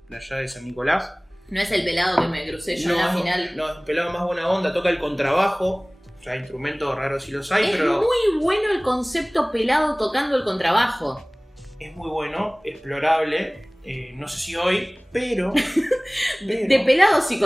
de allá de San Nicolás. No es el pelado que me crucé yo en la final. no, es un pelado más buena onda, toca el contrabajo. O sea, instrumentos raros si los hay, es pero muy bueno el concepto pelado tocando el contrabajo. es muy bueno, explorable. Eh, no sé si hoy, pero. pero- De pelados y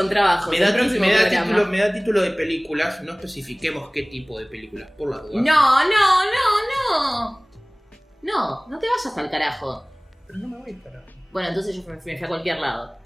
me da, ti- próximo me, da título, me da título de películas, no especifiquemos qué tipo de películas, por la duda. No, no, no, no. No, no te vayas al carajo. Pero no me voy para. Bueno, entonces yo me fui a cualquier lado.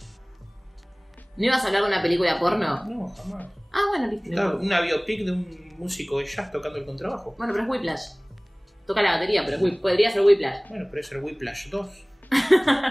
¿No ibas a hablar de una película porno? No, jamás. Ah, bueno, listo. no una biopic de un músico de jazz tocando el contrabajo. Bueno, pero es Whiplash. Toca la batería, pero podría ser Whiplash. Bueno, pero es el Whiplash 2.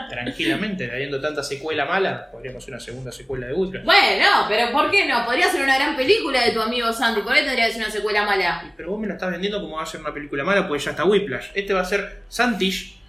Tranquilamente, habiendo tanta secuela mala, podríamos hacer una segunda secuela de Whiplash. Bueno, pero ¿por qué no? Podría ser una gran película de tu amigo Santi. ¿Por qué tendría que ser una secuela mala? Pero vos me la estás vendiendo como va a ser una película mala, pues ya está Whiplash. Este va a ser Santish.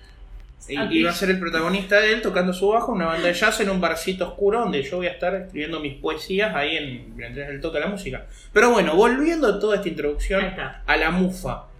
Y, va a ser el protagonista de él tocando su bajo, una banda de jazz en un barcito oscuro donde yo voy a estar escribiendo mis poesías ahí en, mientras él toca la música. Pero bueno, volviendo a toda esta introducción, a la mufa.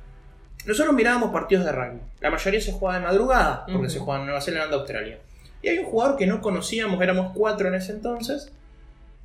Nosotros mirábamos partidos de rugby. La mayoría se juega de madrugada, porque se juega en Nueva Zelanda, Australia. Y hay un jugador que no conocíamos, éramos cuatro en ese entonces,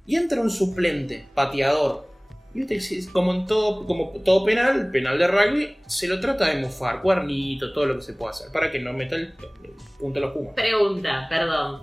y entra un suplente, pateador. Y si- como en todo, como todo penal, penal de rugby, se lo trata de mufar, cuernito, todo lo que se pueda hacer, para que no meta el, el punto a los pumas. Pregunta, perdón.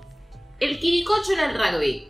El quiricocho en el rugby.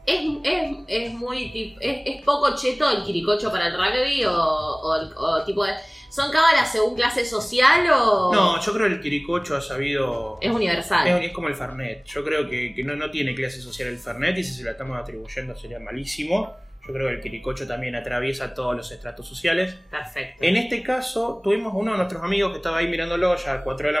¿Es, es, es muy es, es poco cheto el quiricocho para el rugby o, o o tipo de. ¿Son cábalas según clase social o.? No, yo creo que el Quiricocho ha sabido... Es universal. Es, es como el Fernet. Yo creo que, que no, no tiene clase social el Fernet y si se la estamos atribuyendo sería malísimo. Yo creo que el Quiricocho también atraviesa todos los estratos sociales. Perfecto. En este caso, tuvimos uno de nuestros amigos que estaba ahí mirándolo ya a las 4 de la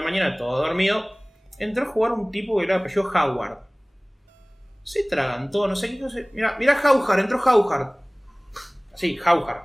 mañana, todo dormido. Entró a jugar un tipo que era apellido Howard. Se tragantó, no sé qué cosa. Mira, mira Howard, entró Howard. Sí, Howard.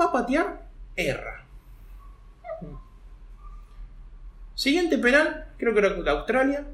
Va a patear, erra. Siguiente penal, creo que era de Australia.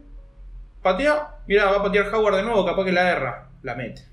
Patea, mira, va a patear Howard de nuevo, capaz que la erra. La mete.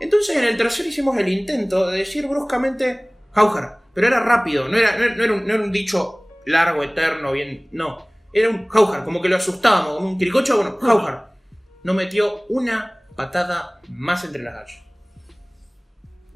Entonces en el tercero hicimos el intento de decir bruscamente Haujar, pero era rápido, no era, no era- un, dicho largo, eterno, bien, no. Era un Haujar, como que lo asustábamos, como un quiricocho, bueno, Haujar. No metió una patada más entre las gallas.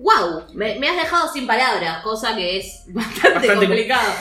¡Wow! Me, me has dejado sin palabras, cosa que es bastante, Bastante complicado.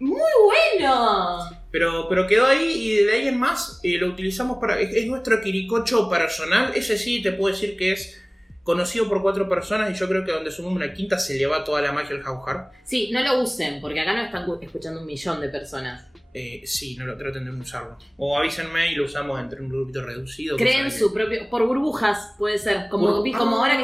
¡Muy bueno! Pero, pero quedó ahí y de ahí en más eh, lo utilizamos para... Es, es nuestro quiricocho personal, ese sí te puedo decir que es conocido por cuatro personas y yo creo que donde sumamos una quinta se le va toda la magia al Haujar. Sí, no lo usen, porque acá no están cu- escuchando un millón de personas. Eh, sí, no lo traten de usarlo. O avísenme y lo usamos entre un grupito reducido. Creen su propio. Por burbujas, puede ser. Como, Bur- vi- como Ah. ahora que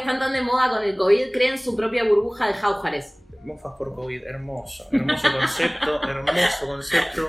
están tan de moda con el COVID, creen su propia burbuja de jaujares. Mofas por COVID, hermoso, hermoso concepto, hermoso concepto.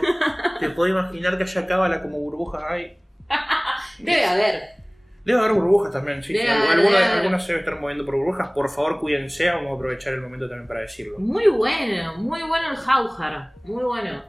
Te puedo imaginar que allá cábala como burbujas hay. Debe haber. Debe haber burbujas también, sí. Debe algunas, debe algunas se deben estar moviendo por burbujas. Por favor, cuídense. Vamos a aprovechar el momento también para decirlo. Muy bueno, muy bueno el jaujar. Muy bueno.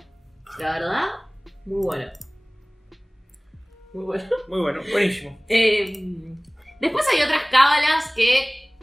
La verdad, muy bueno. Muy bueno. Muy bueno, buenísimo. Eh, después hay otras cábalas que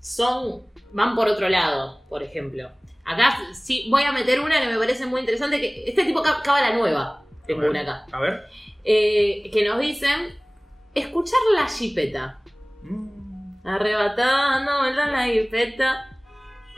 son. van por otro lado, por ejemplo. Acá sí voy a meter una que me parece muy interesante, que este tipo cábala nueva. Tengo una acá. A ver. Eh, que nos dicen escuchar la jipeta. Mm, Arrebatando, ¿verdad? La jipeta.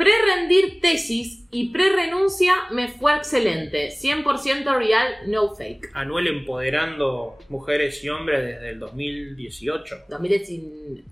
Pre-rendir tesis y pre-renuncia me fue excelente. 100% real, no fake. Anuel empoderando mujeres y hombres desde el 2018. 2010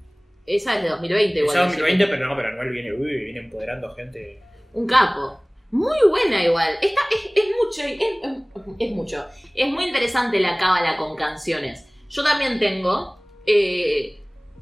Esa es de 2020 igual. Esa la 2020, jipeta. pero no, pero Anuel viene, uy, viene empoderando gente. Un capo. Muy buena igual. Esta es, es mucho, es, es- es mucho. Es muy interesante la cábala con canciones. Yo también tengo. eh,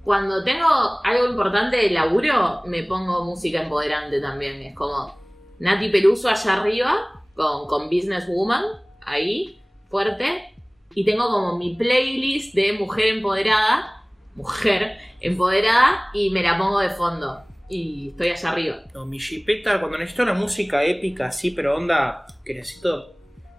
cuando tengo algo importante de laburo, me pongo música empoderante también. Es como. Nati Peluso allá arriba, con, con Businesswoman, ahí, fuerte. Y tengo como mi playlist de mujer empoderada, mujer empoderada, y me la pongo de fondo. Y estoy allá arriba. No, mi jipeta, cuando necesito una música épica así, pero onda que necesito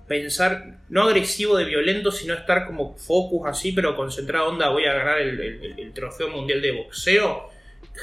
pensar, no agresivo de violento, sino estar como focus así, pero concentrado, onda, voy a ganar el, el- el trofeo mundial de boxeo.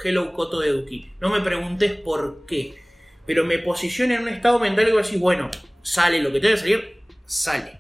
Hello Coto de Duki. No me preguntes por qué, pero me posiciona en un estado mental que voy a decir, bueno, sale lo que tenga que salir, sale.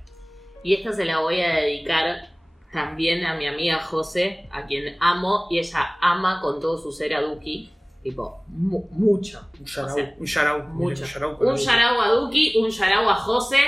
Y esta se la voy a dedicar también a mi amiga José, a quien amo, y ella ama con todo su ser a Duki. Tipo, mu- mucho. Un yarau, O sea, un yarau, mucho. un yarau Un yarau a Duki, un yarau a José.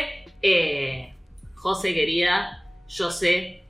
Eh, José, querida, yo sé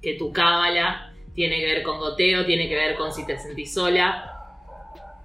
que tu cábala tiene que ver con goteo, tiene que ver con si te sentís sola.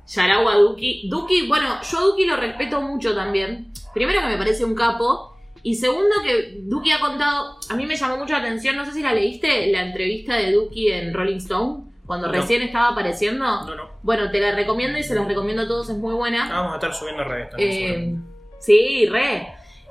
Yarau a Duki. Duki, bueno, yo a Duki lo respeto mucho también. Primero que me parece un capo. Y segundo que Duki ha contado, a mí me llamó mucho la atención, no sé si la leíste, la entrevista de Duki en Rolling Stone, cuando No. recién estaba apareciendo. No, no. Bueno, te la recomiendo y se las recomiendo a todos, es muy buena. Vamos a estar subiendo redes también. Eh, sí, re.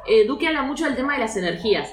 Eh, Duque habla mucho del tema de las energías.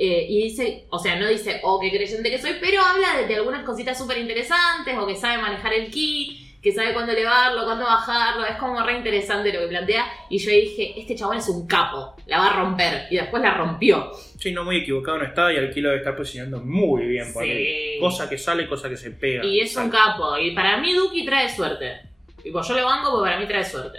Eh, y dice, o sea, no dice, oh, qué creyente que soy, pero habla de, de algunas cositas súper interesantes, o que sabe manejar el ki, que sabe cuándo elevarlo, cuándo bajarlo, es como re interesante lo que plantea. Y yo dije, este chabón es un capo, la va a romper. Y después la rompió. Sí, no muy equivocado no está y al kilo estar posicionando muy bien. por Sí. ahí. Cosa que sale, cosa que se pega. Y es un capo. Y para mí Duki trae suerte. Tipo, yo lo banco porque para mí trae suerte.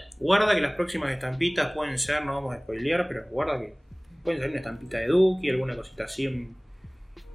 Guarda que las próximas estampitas pueden ser, no vamos a spoilear, pero guarda que pueden ser una estampita de Duki, alguna cosita así.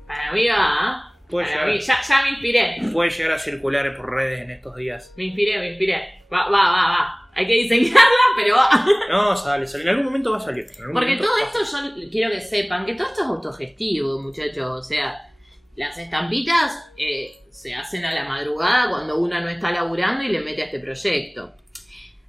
Para mí va, ¿ah? Puede Para llegar, mí, ya, ya me inspiré. puede llegar a circular por redes en estos días. Me inspiré, me inspiré. Va, va, va, va. Hay que diseñarla, pero va. No, sale, sale. En algún momento va a salir. Porque todo esto yo quiero que sepan que todo esto es autogestivo, muchachos. O sea, las estampitas eh, se hacen a la madrugada cuando una no está laburando y le mete a este proyecto.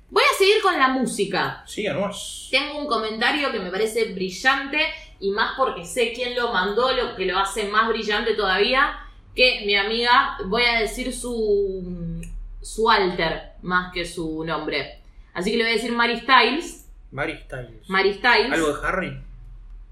Voy a seguir con la música. Síganos. Tengo un comentario que me parece brillante y más porque sé quién lo mandó, lo que lo hace más brillante todavía, que mi amiga, voy a decir su, su alter más que su nombre. Así que le voy a decir Mary Styles. Mary Styles. Mary Styles, ¿Algo de Harry?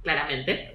claramente.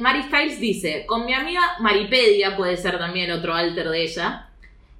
Mary Styles dice, con mi amiga Maripedia, puede ser también otro alter de ella,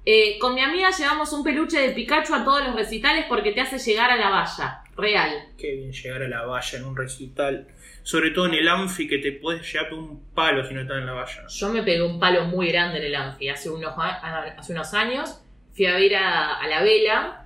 eh, con mi amiga llevamos un peluche de Pikachu a todos los recitales porque te hace llegar a la valla. Real. Qué bien llegar a la valla en un recital. Sobre todo en el Anfi que te puedes llevar un palo si no estás en la valla. Yo me pegué un palo muy grande en el Anfi hace unos, a- hace unos años. Fui a ver a, a la vela.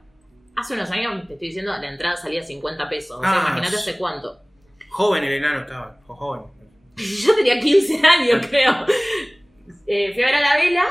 Hace unos años, te estoy diciendo, la entrada salía 50 pesos. O sea, Ah, imagínate hace cuánto. Joven el enano estaba. jo- Joven. Yo tenía 15 años, creo. Eh, fui a ver a la vela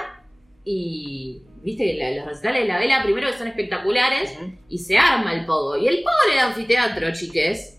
y. Viste que la- los recitales de la vela, primero que son espectaculares, y se arma el pogo. Y el pogo el anfiteatro, chiques.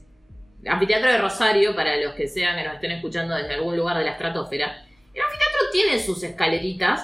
Anfiteatro de Rosario, para los que sean que nos estén escuchando desde algún lugar de la estratosfera. El anfiteatro tiene sus escaleritas.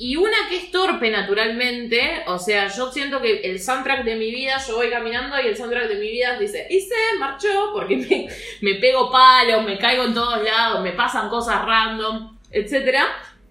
Y una que es torpe naturalmente, o sea, yo siento que el soundtrack de mi vida, yo voy caminando y el soundtrack de mi vida dice, y se marchó porque me, pego palos, me caigo en todos lados, me pasan cosas random, etc.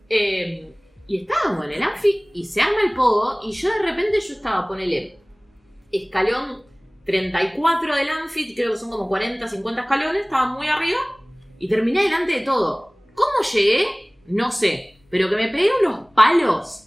Eh, y estábamos en el anfi y se arma el pogo y yo de repente yo estaba, ponele, escalón 34 del anfi, creo que son como 40, 50 escalones, estaba muy arriba y terminé delante de todo. ¿Cómo llegué? No sé, pero que me pegué unos palos.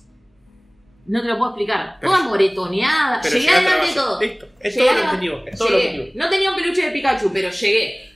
No te lo puedo explicar. Pero- Toda moretoneada. Llegué llegaste a la delante de todo. Listo. Es Llegué todo a- objetivo. Es todo objetivo. No tenía un peluche de Pikachu, pero llegué.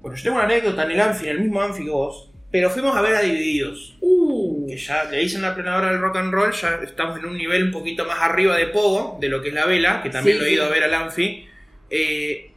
Bueno, yo tengo una anécdota en el Anfi, en el mismo Anfi que vos. Pero fuimos a ver a Divididos. Uh. Que ya le dicen la plena hora del rock and roll, ya estamos en un nivel un poquito más arriba de Pogo, de lo que es la vela, que también Sí, lo he ido sí. a ver al Anfi. Eh,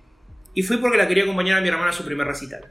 y fui porque la quería acompañar a mi hermana a su primer recital.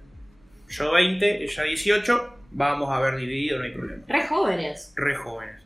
Yo 20, ella 18, vamos a ver Dividido, no hay problema. Re jóvenes. Re jóvenes.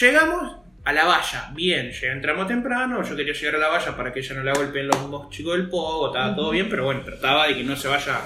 Llegamos a la valla, bien, llega- entramos temprano, yo quería llegar a la valla para que ella no la golpeen los dos chicos del Pogo, estaba todo bien, pero bueno, trataba de que no se vaya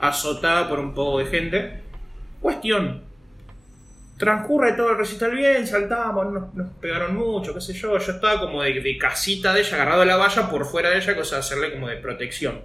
azotada por un poco de gente. Cuestión. Transcurre todo el recital bien, saltamos, nos, nos pegaron mucho, qué sé yo. Yo estaba como de, de casita de ella, agarrado a la valla por fuera de ella, cosa de hacerle como de protección.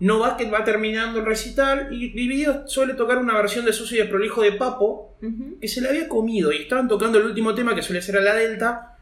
No va que va terminando el recital y Dividido suele tocar una versión de Sucio y de Prolijo de Papo que se le había comido y estaban tocando el último tema que suele ser a la Delta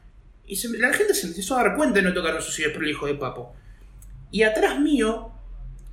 y se- la gente se empezó a dar cuenta de no tocar un Sucio y de Prolijo de Papo. Y atrás mío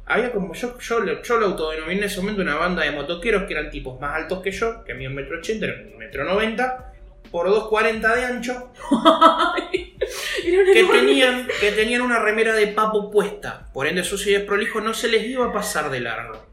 había como yo, yo, lo- yo lo autodenominé en ese momento una banda de motoqueros que eran tipos más altos que yo, que mí un metro ochenta, era un metro noventa, por 2,40 de ancho, que tenían, que tenían una remera de papo puesta. Por ende, sucio y desprolijo no se les iba a pasar de largo.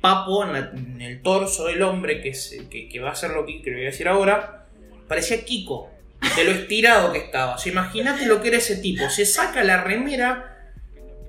Papo en, la- en el torso del hombre, que, se- que, que va a ser lo que, que le voy a decir ahora, parecía Kiko, de lo estirado que estaba. O sea, imagínate lo que era ese tipo. Se saca la remera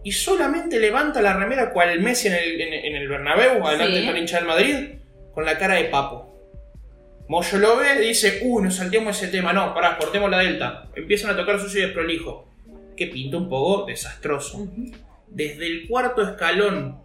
y solamente levanta la remera cual Messi en el, en, en el Bernabéu, adelante Sí. de la hincha del Madrid, con la cara de Papo. Moyo lo ve y dice, uy, nos salteamos ese tema. No, pará, cortemos la delta. Empiezan a tocar sucio y desprolijo. Que pinta un poco desastroso. Desde el cuarto escalón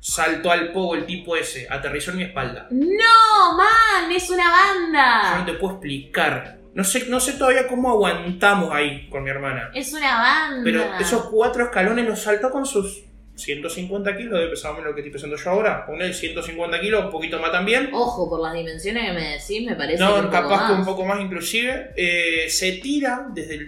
saltó al pogo el tipo ese, aterrizó en mi espalda. No, man, es una Yo banda. no te puedo explicar. No sé, no sé todavía cómo aguantamos ahí con mi hermana. Es una banda. Pero esos cuatro escalones los saltó con sus 150 kilos, debe pesar menos lo que estoy pesando yo ahora. Él 150 kilos, un poquito más también. Ojo, por las dimensiones que me decís, me parece que No, un poco capaz que un poco más inclusive. Eh, se tira desde el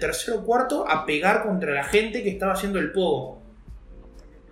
tercero o cuarto a pegar contra la gente que estaba haciendo el pogo.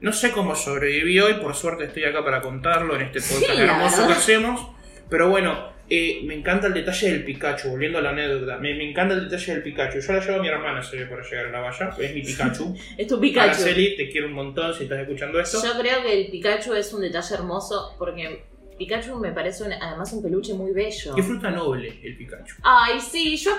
No sé cómo sobrevivió y por suerte estoy acá para contarlo en este podcast Sí, hermoso que hacemos. Pero bueno, eh, me encanta el detalle del Pikachu, volviendo a la anécdota. Me, me encanta el detalle del Pikachu. Yo la llevo a mi hermana, se para llegar a la valla. Es mi Pikachu. Es tu Pikachu. Araceli, te quiero un montón si estás escuchando esto. Yo creo que el Pikachu es un detalle hermoso porque Pikachu me parece un- además un peluche muy bello. Qué fruta noble el Pikachu. Ay, sí, yo a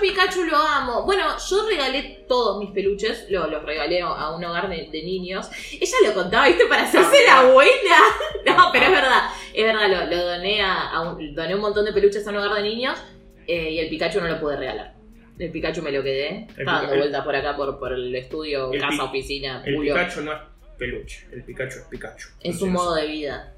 Pikachu lo amo. Bueno, yo regalé todos mis peluches, lo- los regalé a un hogar de, de niños. Ella lo contaba, ¿viste? Para hacerse la buena. No, pero es verdad, es verdad, lo, lo doné a, a un, doné un montón de peluches a un hogar de niños eh, y el Pikachu no lo pude regalar. El Pikachu me lo quedé. Está dando vueltas por acá, por, por el estudio, El casa, pi- oficina, El culo. Pikachu no es peluche, el Pikachu es Pikachu. Es un modo de vida.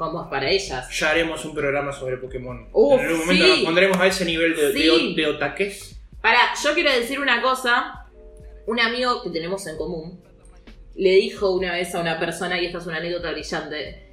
Como es para ellas. Ya haremos un programa sobre Pokémon. Uf, en algún momento sí. nos pondremos a ese nivel de, de Sí. o- de otaques. Para, yo quiero decir una cosa. Un amigo que tenemos en común le dijo una vez a una persona, y esta es una anécdota brillante.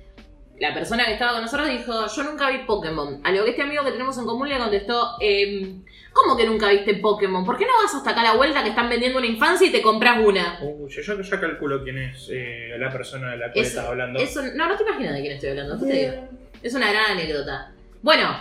La persona que estaba con nosotros dijo: Yo nunca vi Pokémon. A lo que este amigo que tenemos en común le contestó: "Em, ¿Cómo que nunca viste Pokémon? ¿Por qué no vas hasta acá a la vuelta que están vendiendo una infancia y te compras una? Uy, yo, yo ya calculo quién es eh, la persona de la cual Es- estás hablando. Es un- no, no te imaginas de quién estoy hablando. después te digo. Es una gran anécdota. Bueno,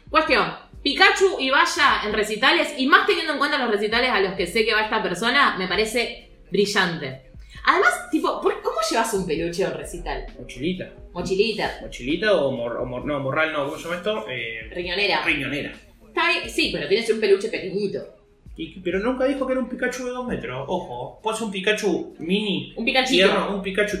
cuestión. Pikachu y vaya en recitales, y más teniendo en cuenta los recitales a los que sé que va esta persona, me parece brillante. Además, tipo, ¿por- ¿cómo llevas un peluche a un recital? Mochilita. Mochilita, Mochilita o, mor- o mor- no, morral, no, ¿cómo se llama esto? Eh, riñonera. riñonera. Está bien, sí, pero tienes un peluche pequeñito. Y- pero nunca dijo que era un Pikachu de 2 metros. Ojo, puede ser un Pikachu mini, Un Pikachu. tierno, un Pikachu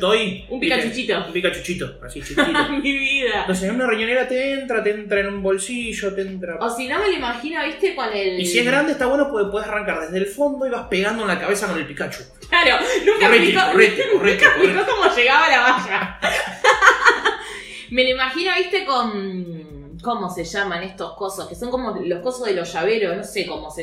toy. Un. Pikachuchito. Un Pikachuchito, así chiquitito. Mi vida. Entonces en una riñonera te entra, te entra en un bolsillo, te entra... O si no me lo imagino, viste, con el. Y si es grande está bueno porque puedes arrancar desde el fondo y vas pegando en la cabeza con el Pikachu. Claro, nunca Correte, explicó, correte, correte, nunca explicó correte. cómo llegaba a la valla. Me lo imagino, viste, con. ¿Cómo se llaman estos cosos? Que son como los cosos de los llaveros, no sé cómo se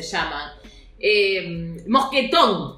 llaman. Eh, mosquetón.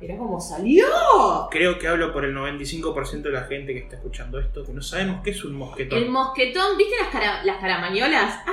Mirá cómo salió. Creo que hablo por el 95% de la gente que está escuchando esto, que no sabemos qué es un mosquetón. El mosquetón, ¿viste las, cara- las caramañolas? Ah,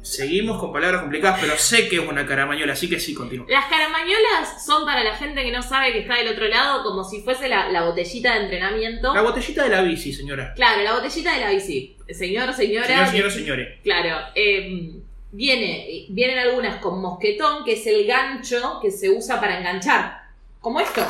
Seguimos con palabras complicadas, pero sé que es una caramañola, así que sí, continúa. Las caramañolas son para la gente que no sabe que está del otro lado, como si fuese la, la botellita de entrenamiento. La botellita de la bici, señora. Claro, la botellita de la bici. Señor, señora. Señor, señor, señores. Claro, eh, viene, vienen algunas con mosquetón, que es el gancho que se usa para enganchar. Como esto.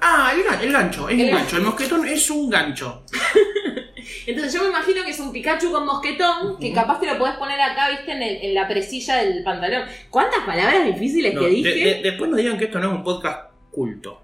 Ah, el, gan- el gancho, es El un gancho. gancho. El mosquetón es un gancho. Entonces yo me imagino que es un Pikachu con mosquetón, que capaz te lo podés poner acá, viste, en, el- en la presilla del pantalón. ¿Cuántas palabras difíciles No, que de- dije? de- después nos digan que esto no es un podcast culto.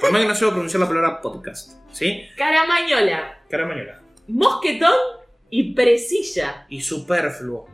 Por más que no sepa pronunciar la palabra podcast. ¿Sí? Caramañola, Caramañola. mosquetón y presilla. Y superfluo.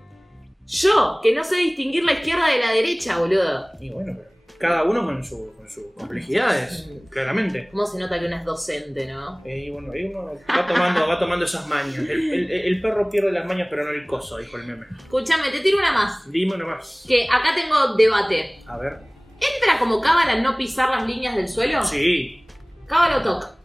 Yo, que no sé distinguir la izquierda de la derecha, boludo. Y bueno, pero cada uno con, su, con sus complejidades, claramente. ¿Cómo se nota que una es docente, no? Eh, Y bueno, ahí uno va tomando, va tomando esas mañas. El, el- el perro pierde las mañas, pero no el coso, dijo el meme. Escúchame, te tiro una más. Dime una más. Que acá tengo debate. A ver. ¿Entra como cábala no pisar las líneas del suelo? Sí, Cábala o toc.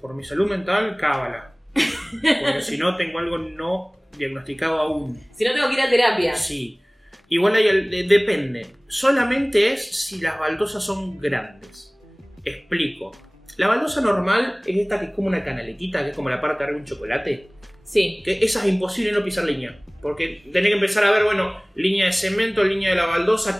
por mi salud mental, cábala. Porque si no, tengo algo no diagnosticado aún. Si no tengo que ir a terapia. Sí. Igual hay el- depende. Solamente es si las baldosas son grandes. Explico. La baldosa normal es esta que es como una canaletita, que es como la parte de un chocolate. Sí. Que esa es imposible no pisar línea. Porque tenés que empezar a ver, bueno, línea de cemento, línea de la baldosa,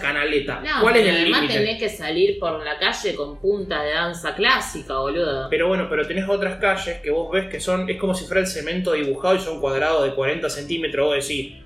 canaleta. No, ¿Cuál es el además límite? tenés que salir por la calle con punta de danza clásica, boludo. Pero bueno, pero tenés otras calles que vos ves que son, es como si fuera el cemento dibujado y son cuadrados de 40 centímetros. Vos decís,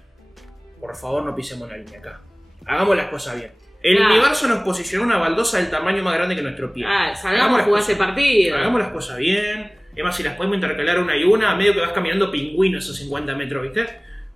por favor no pisemos una línea acá. Hagamos las cosas bien. El Claro. universo nos posicionó una baldosa del tamaño más grande que nuestro pie. Ah, salgamos a jugar ese partido. Hagamos las cosas bien. Es más, si las podemos intercalar una y una, medio que vas caminando pingüino esos 50 metros, ¿viste?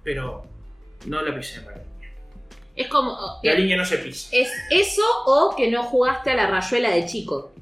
Pero no la la línea. Es como. La eh, línea no se pisa. Es eso o que no jugaste a la rayuela de chico.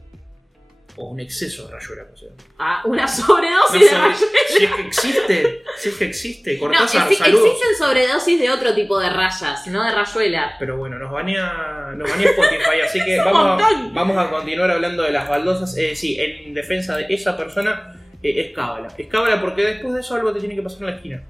O un exceso de rayuela. o sea. Ah, una No sobredosis de rayuela. si es que existe, si es que existe. No, Cortázar, exi- saludos. existen sobredosis de otro tipo de rayas, no de rayuela. Pero bueno, nos banea, nos banea Spotify, así que vamos a, vamos a continuar hablando de las baldosas. Eh, sí, en defensa de esa persona eh, es cábala. Es cábala porque después de eso algo te tiene que pasar en la esquina.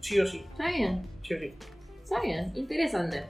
Sí o sí, Está bien, sí o sí. está bien, interesante.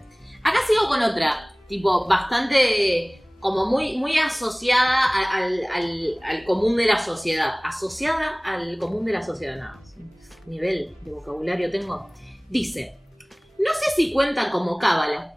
Acá sigo con otra, tipo, bastante, como muy, muy asociada al, al- al común de la sociedad. Asociada al común de la sociedad, nada. Nivel de vocabulario tengo. Dice, no sé si cuentan como cábala,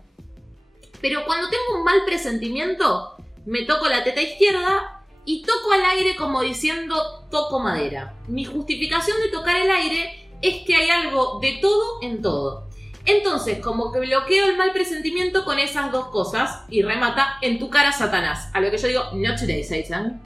pero cuando tengo un mal presentimiento, me toco la teta izquierda y toco al aire como diciendo toco madera. Mi justificación de tocar el aire es que hay algo de todo en todo. Entonces, como que bloqueo el mal presentimiento con esas dos cosas y remata en tu cara Satanás. A lo que yo digo, not today, Satan.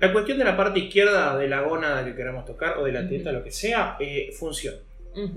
La cuestión de la parte izquierda de la gónada que queramos tocar o de la teta, lo que sea, eh, funciona.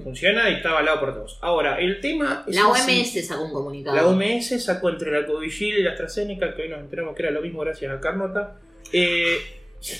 Funciona y está avalado por todos. Ahora, el tema es La así. OMS sacó un comunicado. La OMS sacó entre la Covishield y la AstraZeneca, que hoy nos enteramos que era lo mismo gracias a Carnota. Eh,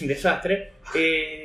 un desastre. Eh,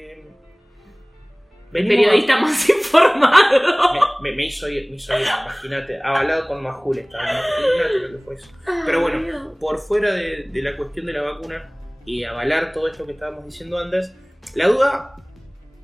venimos a- Periodista más informado. Me, me- me hizo ir, me hizo ir, imagínate, avalado con Majul estaba, imagínate lo que fue eso. Pero bueno, por fuera de, de la cuestión de la vacuna y avalar todo esto que estábamos diciendo antes, la duda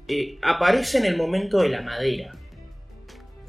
eh, aparece en el momento de la madera.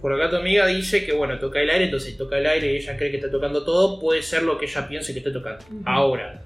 Por acá tu amiga dice que bueno, toca el aire, entonces toca el aire y ella cree que está tocando todo, puede ser lo que ella piense que está tocando. Ahora,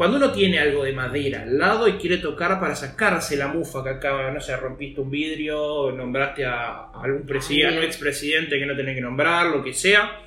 cuando uno tiene algo de madera al lado y quiere tocar para sacarse la mufa que acaba, no sé, rompiste un vidrio, nombraste a, algún presidente, bien. expresidente que no tenés que nombrar, lo que sea,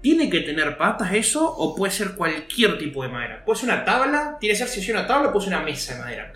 ¿tiene que tener patas eso o puede ser cualquier tipo de madera? ¿Puede ser una tabla? ¿Tiene que ser si es una tabla o puede ser una mesa de madera?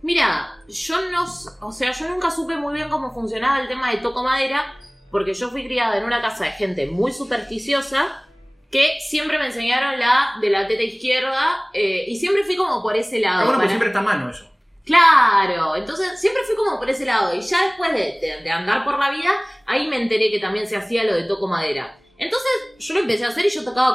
Mira, yo no, o sea, yo nunca supe muy bien cómo funcionaba el tema de toco madera, porque yo fui criada en una casa de gente muy supersticiosa que siempre me enseñaron la de la teta izquierda eh, y siempre fui como por ese lado. Ah, bueno, para- siempre está mano eso. Claro, entonces siempre fui como por ese lado y ya después de, de- de andar por la vida, ahí me enteré que también se hacía lo de toco madera. Entonces yo lo empecé a hacer y yo tocaba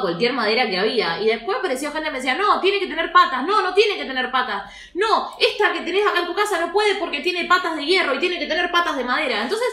cualquier madera que había. Y después apareció gente que me decía, no, tiene que tener patas, no, no tiene que tener patas. No, esta que tenés acá en tu casa no puede porque tiene patas de hierro y tiene que tener patas de madera. Entonces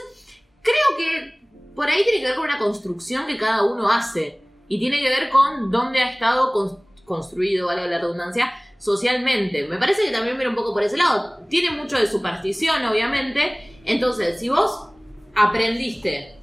creo que por ahí tiene que ver con una construcción que cada uno hace. Y tiene que ver con dónde ha estado cons- construido, vale la redundancia, socialmente. Me parece que también viene un poco por ese lado. Tiene mucho de superstición, obviamente. Entonces, si vos aprendiste,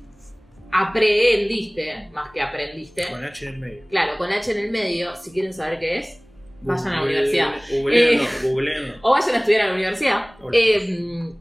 aprendiste, más que aprendiste, Con H en el medio. claro, con H en el medio, si quieren saber qué es, vayan a la Google- universidad. Googleenlo, Eh, googleenlo. O vayan a estudiar a la universidad. Eh,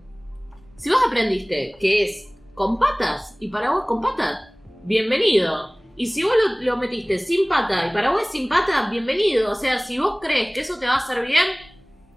si vos aprendiste que es con patas y para vos con patas, bienvenido. Y si vos lo, lo metiste sin pata y para vos es sin pata, bienvenido. O sea, si vos crees que eso te va a hacer bien,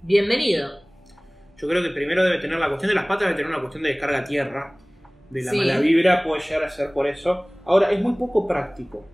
bienvenido. Yo creo que primero debe tener la cuestión de las patas, debe tener una cuestión de descarga tierra. De la Sí. mala vibra puede llegar a ser por eso. Ahora, es muy poco práctico.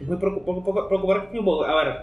Es muy poco, poco, poco- poco práctico. A ver,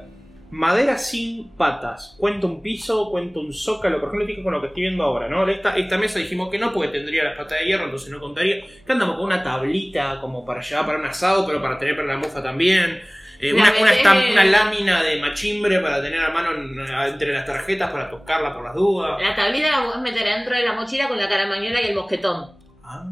madera sin patas. Cuenta un piso, cuenta un zócalo. Por ejemplo, fijo con lo que estoy viendo ahora, ¿no? Esta, esta mesa dijimos que no, porque tendría las patas de hierro, entonces no contaría. Que andamos con una tablita como para llevar para un asado, pero para tener para la mofa también. Eh, La una, una, lámina de machimbre para tener a mano en- entre las tarjetas para tocarla por las dudas. La tablita la podés meter adentro de la mochila con la caramañola y el mosquetón. Ah,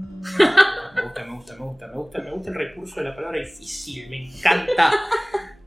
me gusta, me gusta, me gusta, me gusta, me gusta el recurso de la palabra difícil, me encanta.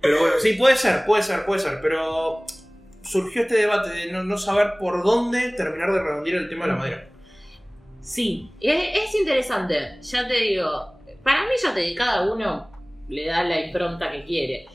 Pero bueno, sí, puede ser, puede ser, puede ser, pero surgió este debate de no, no saber por dónde terminar de redondear el tema de la madera. Sí, es, es interesante, ya te digo. Para mí ya te cada uno le da la impronta que quiere.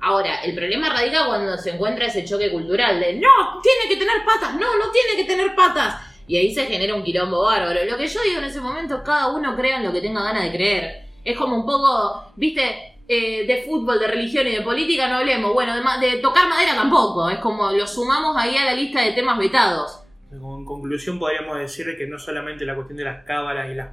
Ahora, el problema radica cuando se encuentra ese choque cultural de no, tiene que tener patas, no, no tiene que tener patas. Y ahí se genera un quilombo bárbaro. Lo que yo digo en ese momento, cada uno crea en lo que tenga ganas de creer. Es como un poco, viste, eh, de fútbol, de religión y de política no hablemos. Bueno, de, ma- de tocar madera tampoco. Es como lo sumamos ahí a la lista de temas vetados. En conclusión podríamos decir que no solamente la cuestión de las cábalas y las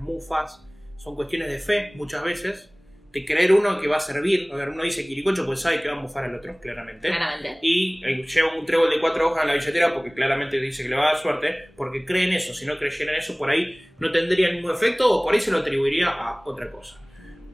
mufas son cuestiones de fe muchas veces, de creer uno que va a servir. A ver, uno dice Quiricocho, pues sabe que va a mufar al otro, claramente. Claramente. Y eh, lleva un trébol de cuatro hojas en la billetera porque claramente dice que le va a dar suerte, porque cree en eso. Si no creyera en eso, por ahí no tendría ningún efecto o por ahí se lo atribuiría a otra cosa.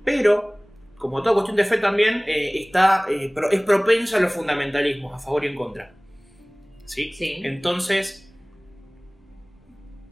Pero, como toda cuestión de fe también, eh, está, eh, es propensa a los fundamentalismos, a favor y en contra. ¿Sí? Sí. Entonces,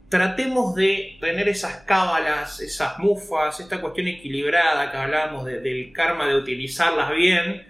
tratemos de tener esas cábalas, esas mufas, esta cuestión equilibrada que hablábamos de- del karma, de utilizarlas bien,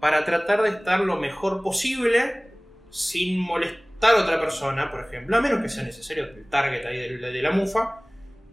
para tratar de estar lo mejor posible sin molestar a otra persona, por ejemplo, a menos que sea necesario el target ahí de, de la mufa.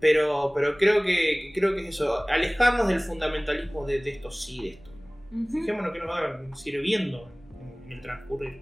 Pero, pero creo que creo que es eso, alejarnos del fundamentalismo de, de esto sí, de esto. Ujú. Fijémonos que nos va sirviendo en, en el transcurrir.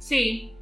Sí.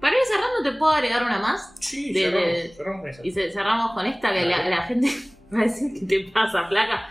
Para ir cerrando, ¿te puedo agregar una más? Sí, De- cerramos, de- cerramos con esa. Y ce- cerramos con esta que la, gente va a decir que te pasa, flaca.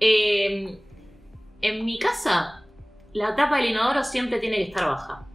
Eh, en mi casa, la tapa del inodoro siempre tiene que estar baja.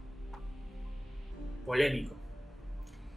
Polémico.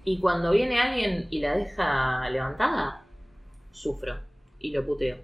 Y cuando viene alguien y la deja levantada, sufro y lo puteo.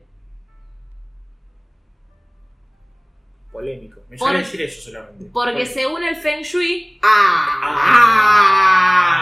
Polémico. Me Por- sale decir eso solamente. Porque Polémico. según el Feng Shui. ¡Ah!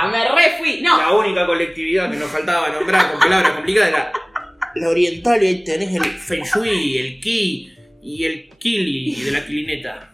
Ah. ¡Me re fui! No, La única colectividad que nos faltaba nombrar con palabras complicadas era la oriental y ahí tenés el Feng Shui, el Ki y el Kili de la Kilineta.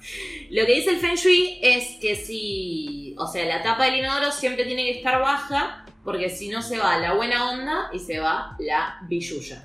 Lo que dice el Feng Shui es que si. O sea, la tapa del inodoro siempre tiene que estar baja, porque si no se va la buena onda y se va la billulla.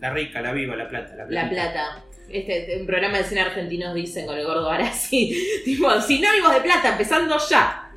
La rica, la viva, la plata. La, La plata. Este, este, un programa de cine argentinos dicen con el gordo ahora sí. Tipo, sinónimos de plata, empezando ya.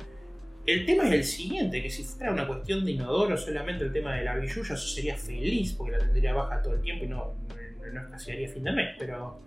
El tema es el siguiente, que si fuera una cuestión de inodoro, solamente el tema de la billulla, yo sería feliz porque la tendría baja todo el tiempo y no, no, no escasearía fin de mes, pero...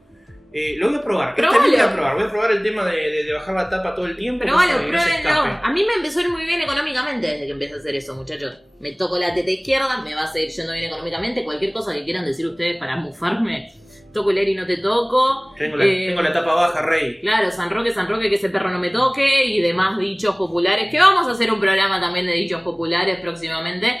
eh, lo voy a probar, Este Probalo. mes voy a probar, voy a probar el tema de, de- de bajar la tapa todo el tiempo. No se pruébenlo. escape. A mí me empezó a ir muy bien económicamente desde que empecé a hacer eso, muchachos. Me toco la teta izquierda, me va a seguir yendo bien económicamente. Cualquier cosa que quieran decir ustedes para mufarme, toco el aire y no te toco. Tengo la, Eh, tengo la tapa baja, rey. Claro, San Roque, San Roque, que ese perro no me toque y demás dichos populares, que vamos a hacer un programa también de dichos populares próximamente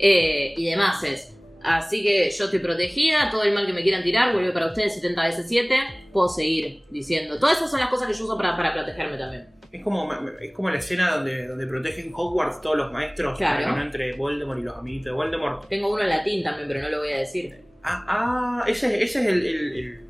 eh, y demás es. Así que yo estoy protegida, todo el mal que me quieran tirar vuelve para ustedes 70 veces 7, puedo seguir diciendo. Todas esas son las cosas que yo uso para, para protegerme también. Es como, es como la escena donde, donde protegen Hogwarts todos los maestros Claro. para que no entre Voldemort y los amiguitos de Voldemort. Tengo uno en latín también, pero no lo voy a decir. Ah, ah ese, ese es el, el, el-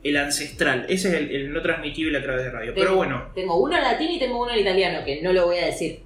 el ancestral, ese es el, no transmitible a través de radio. Pero bueno, Tengo uno en latín y tengo uno en italiano, que no lo voy a decir.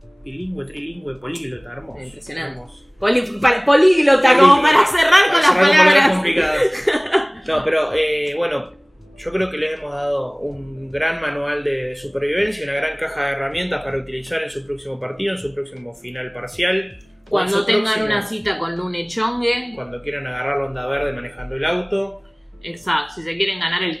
Bilingüe, trilingüe, políglota, hermoso. Impresionante. hermoso. Poli- políglota, como para cerrar con las palabras. No, pero eh, bueno, yo creo que les hemos dado un gran manual de supervivencia, una gran caja de herramientas para utilizar en su próximo partido, en su próximo final parcial. Cuando tengan próximo- una cita con Lune Chongue, Cuando quieran agarrar la onda verde manejando el auto. Exacto, si se quieren ganar el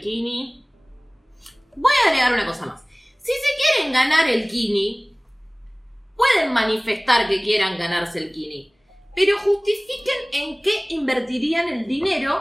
Kini. Voy a agregar una cosa más. Si se quieren ganar el Kini, pueden manifestar que quieran ganarse el Kini. Pero justifiquen en qué invertirían el dinero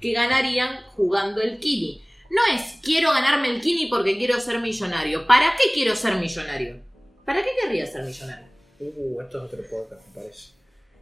que ganarían jugando el Kini. No es quiero ganarme el Kini porque quiero ser millonario. ¿Para qué quiero ser millonario? ¿Para qué querría ser millonario? Uh, esto es otro podcast, me parece.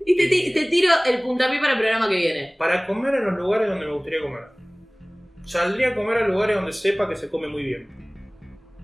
Y te, ti- te tiro el puntapié para el programa que viene. Para comer en los lugares donde me gustaría comer. Saldría a comer a lugares donde sepa que se come muy bien.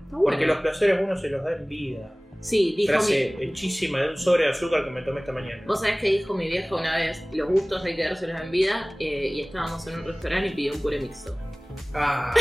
Está Porque los placeres uno se los da en vida. Sí, dijo mi, Frase hechísima de un sobre de azúcar que me tomé esta mañana. Vos sabés que dijo mi vieja una vez, los gustos hay que dárselos en vida, eh, y estábamos en un restaurante y pidió un puré mixto. Ah,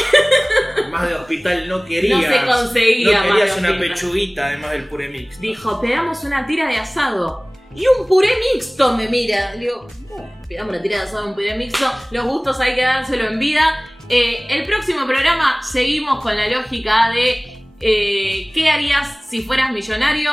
más de hospital no querías. No se conseguía No más querías de una hospital. pechuguita además del puré mix. Dijo, pegamos una tira de asado. Y un puré mixto, me mira. Le Digo, "Oh, pegamos una tira de asado, un puré mixto. Los gustos hay que dárselo en vida. Eh, el próximo programa seguimos con la lógica de eh, qué harías si fueras millonario.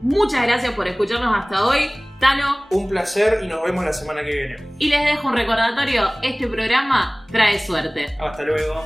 Muchas gracias por escucharnos hasta hoy. Tano, Un placer y nos vemos la semana que viene. y les dejo un recordatorio, este programa trae suerte. Hasta luego.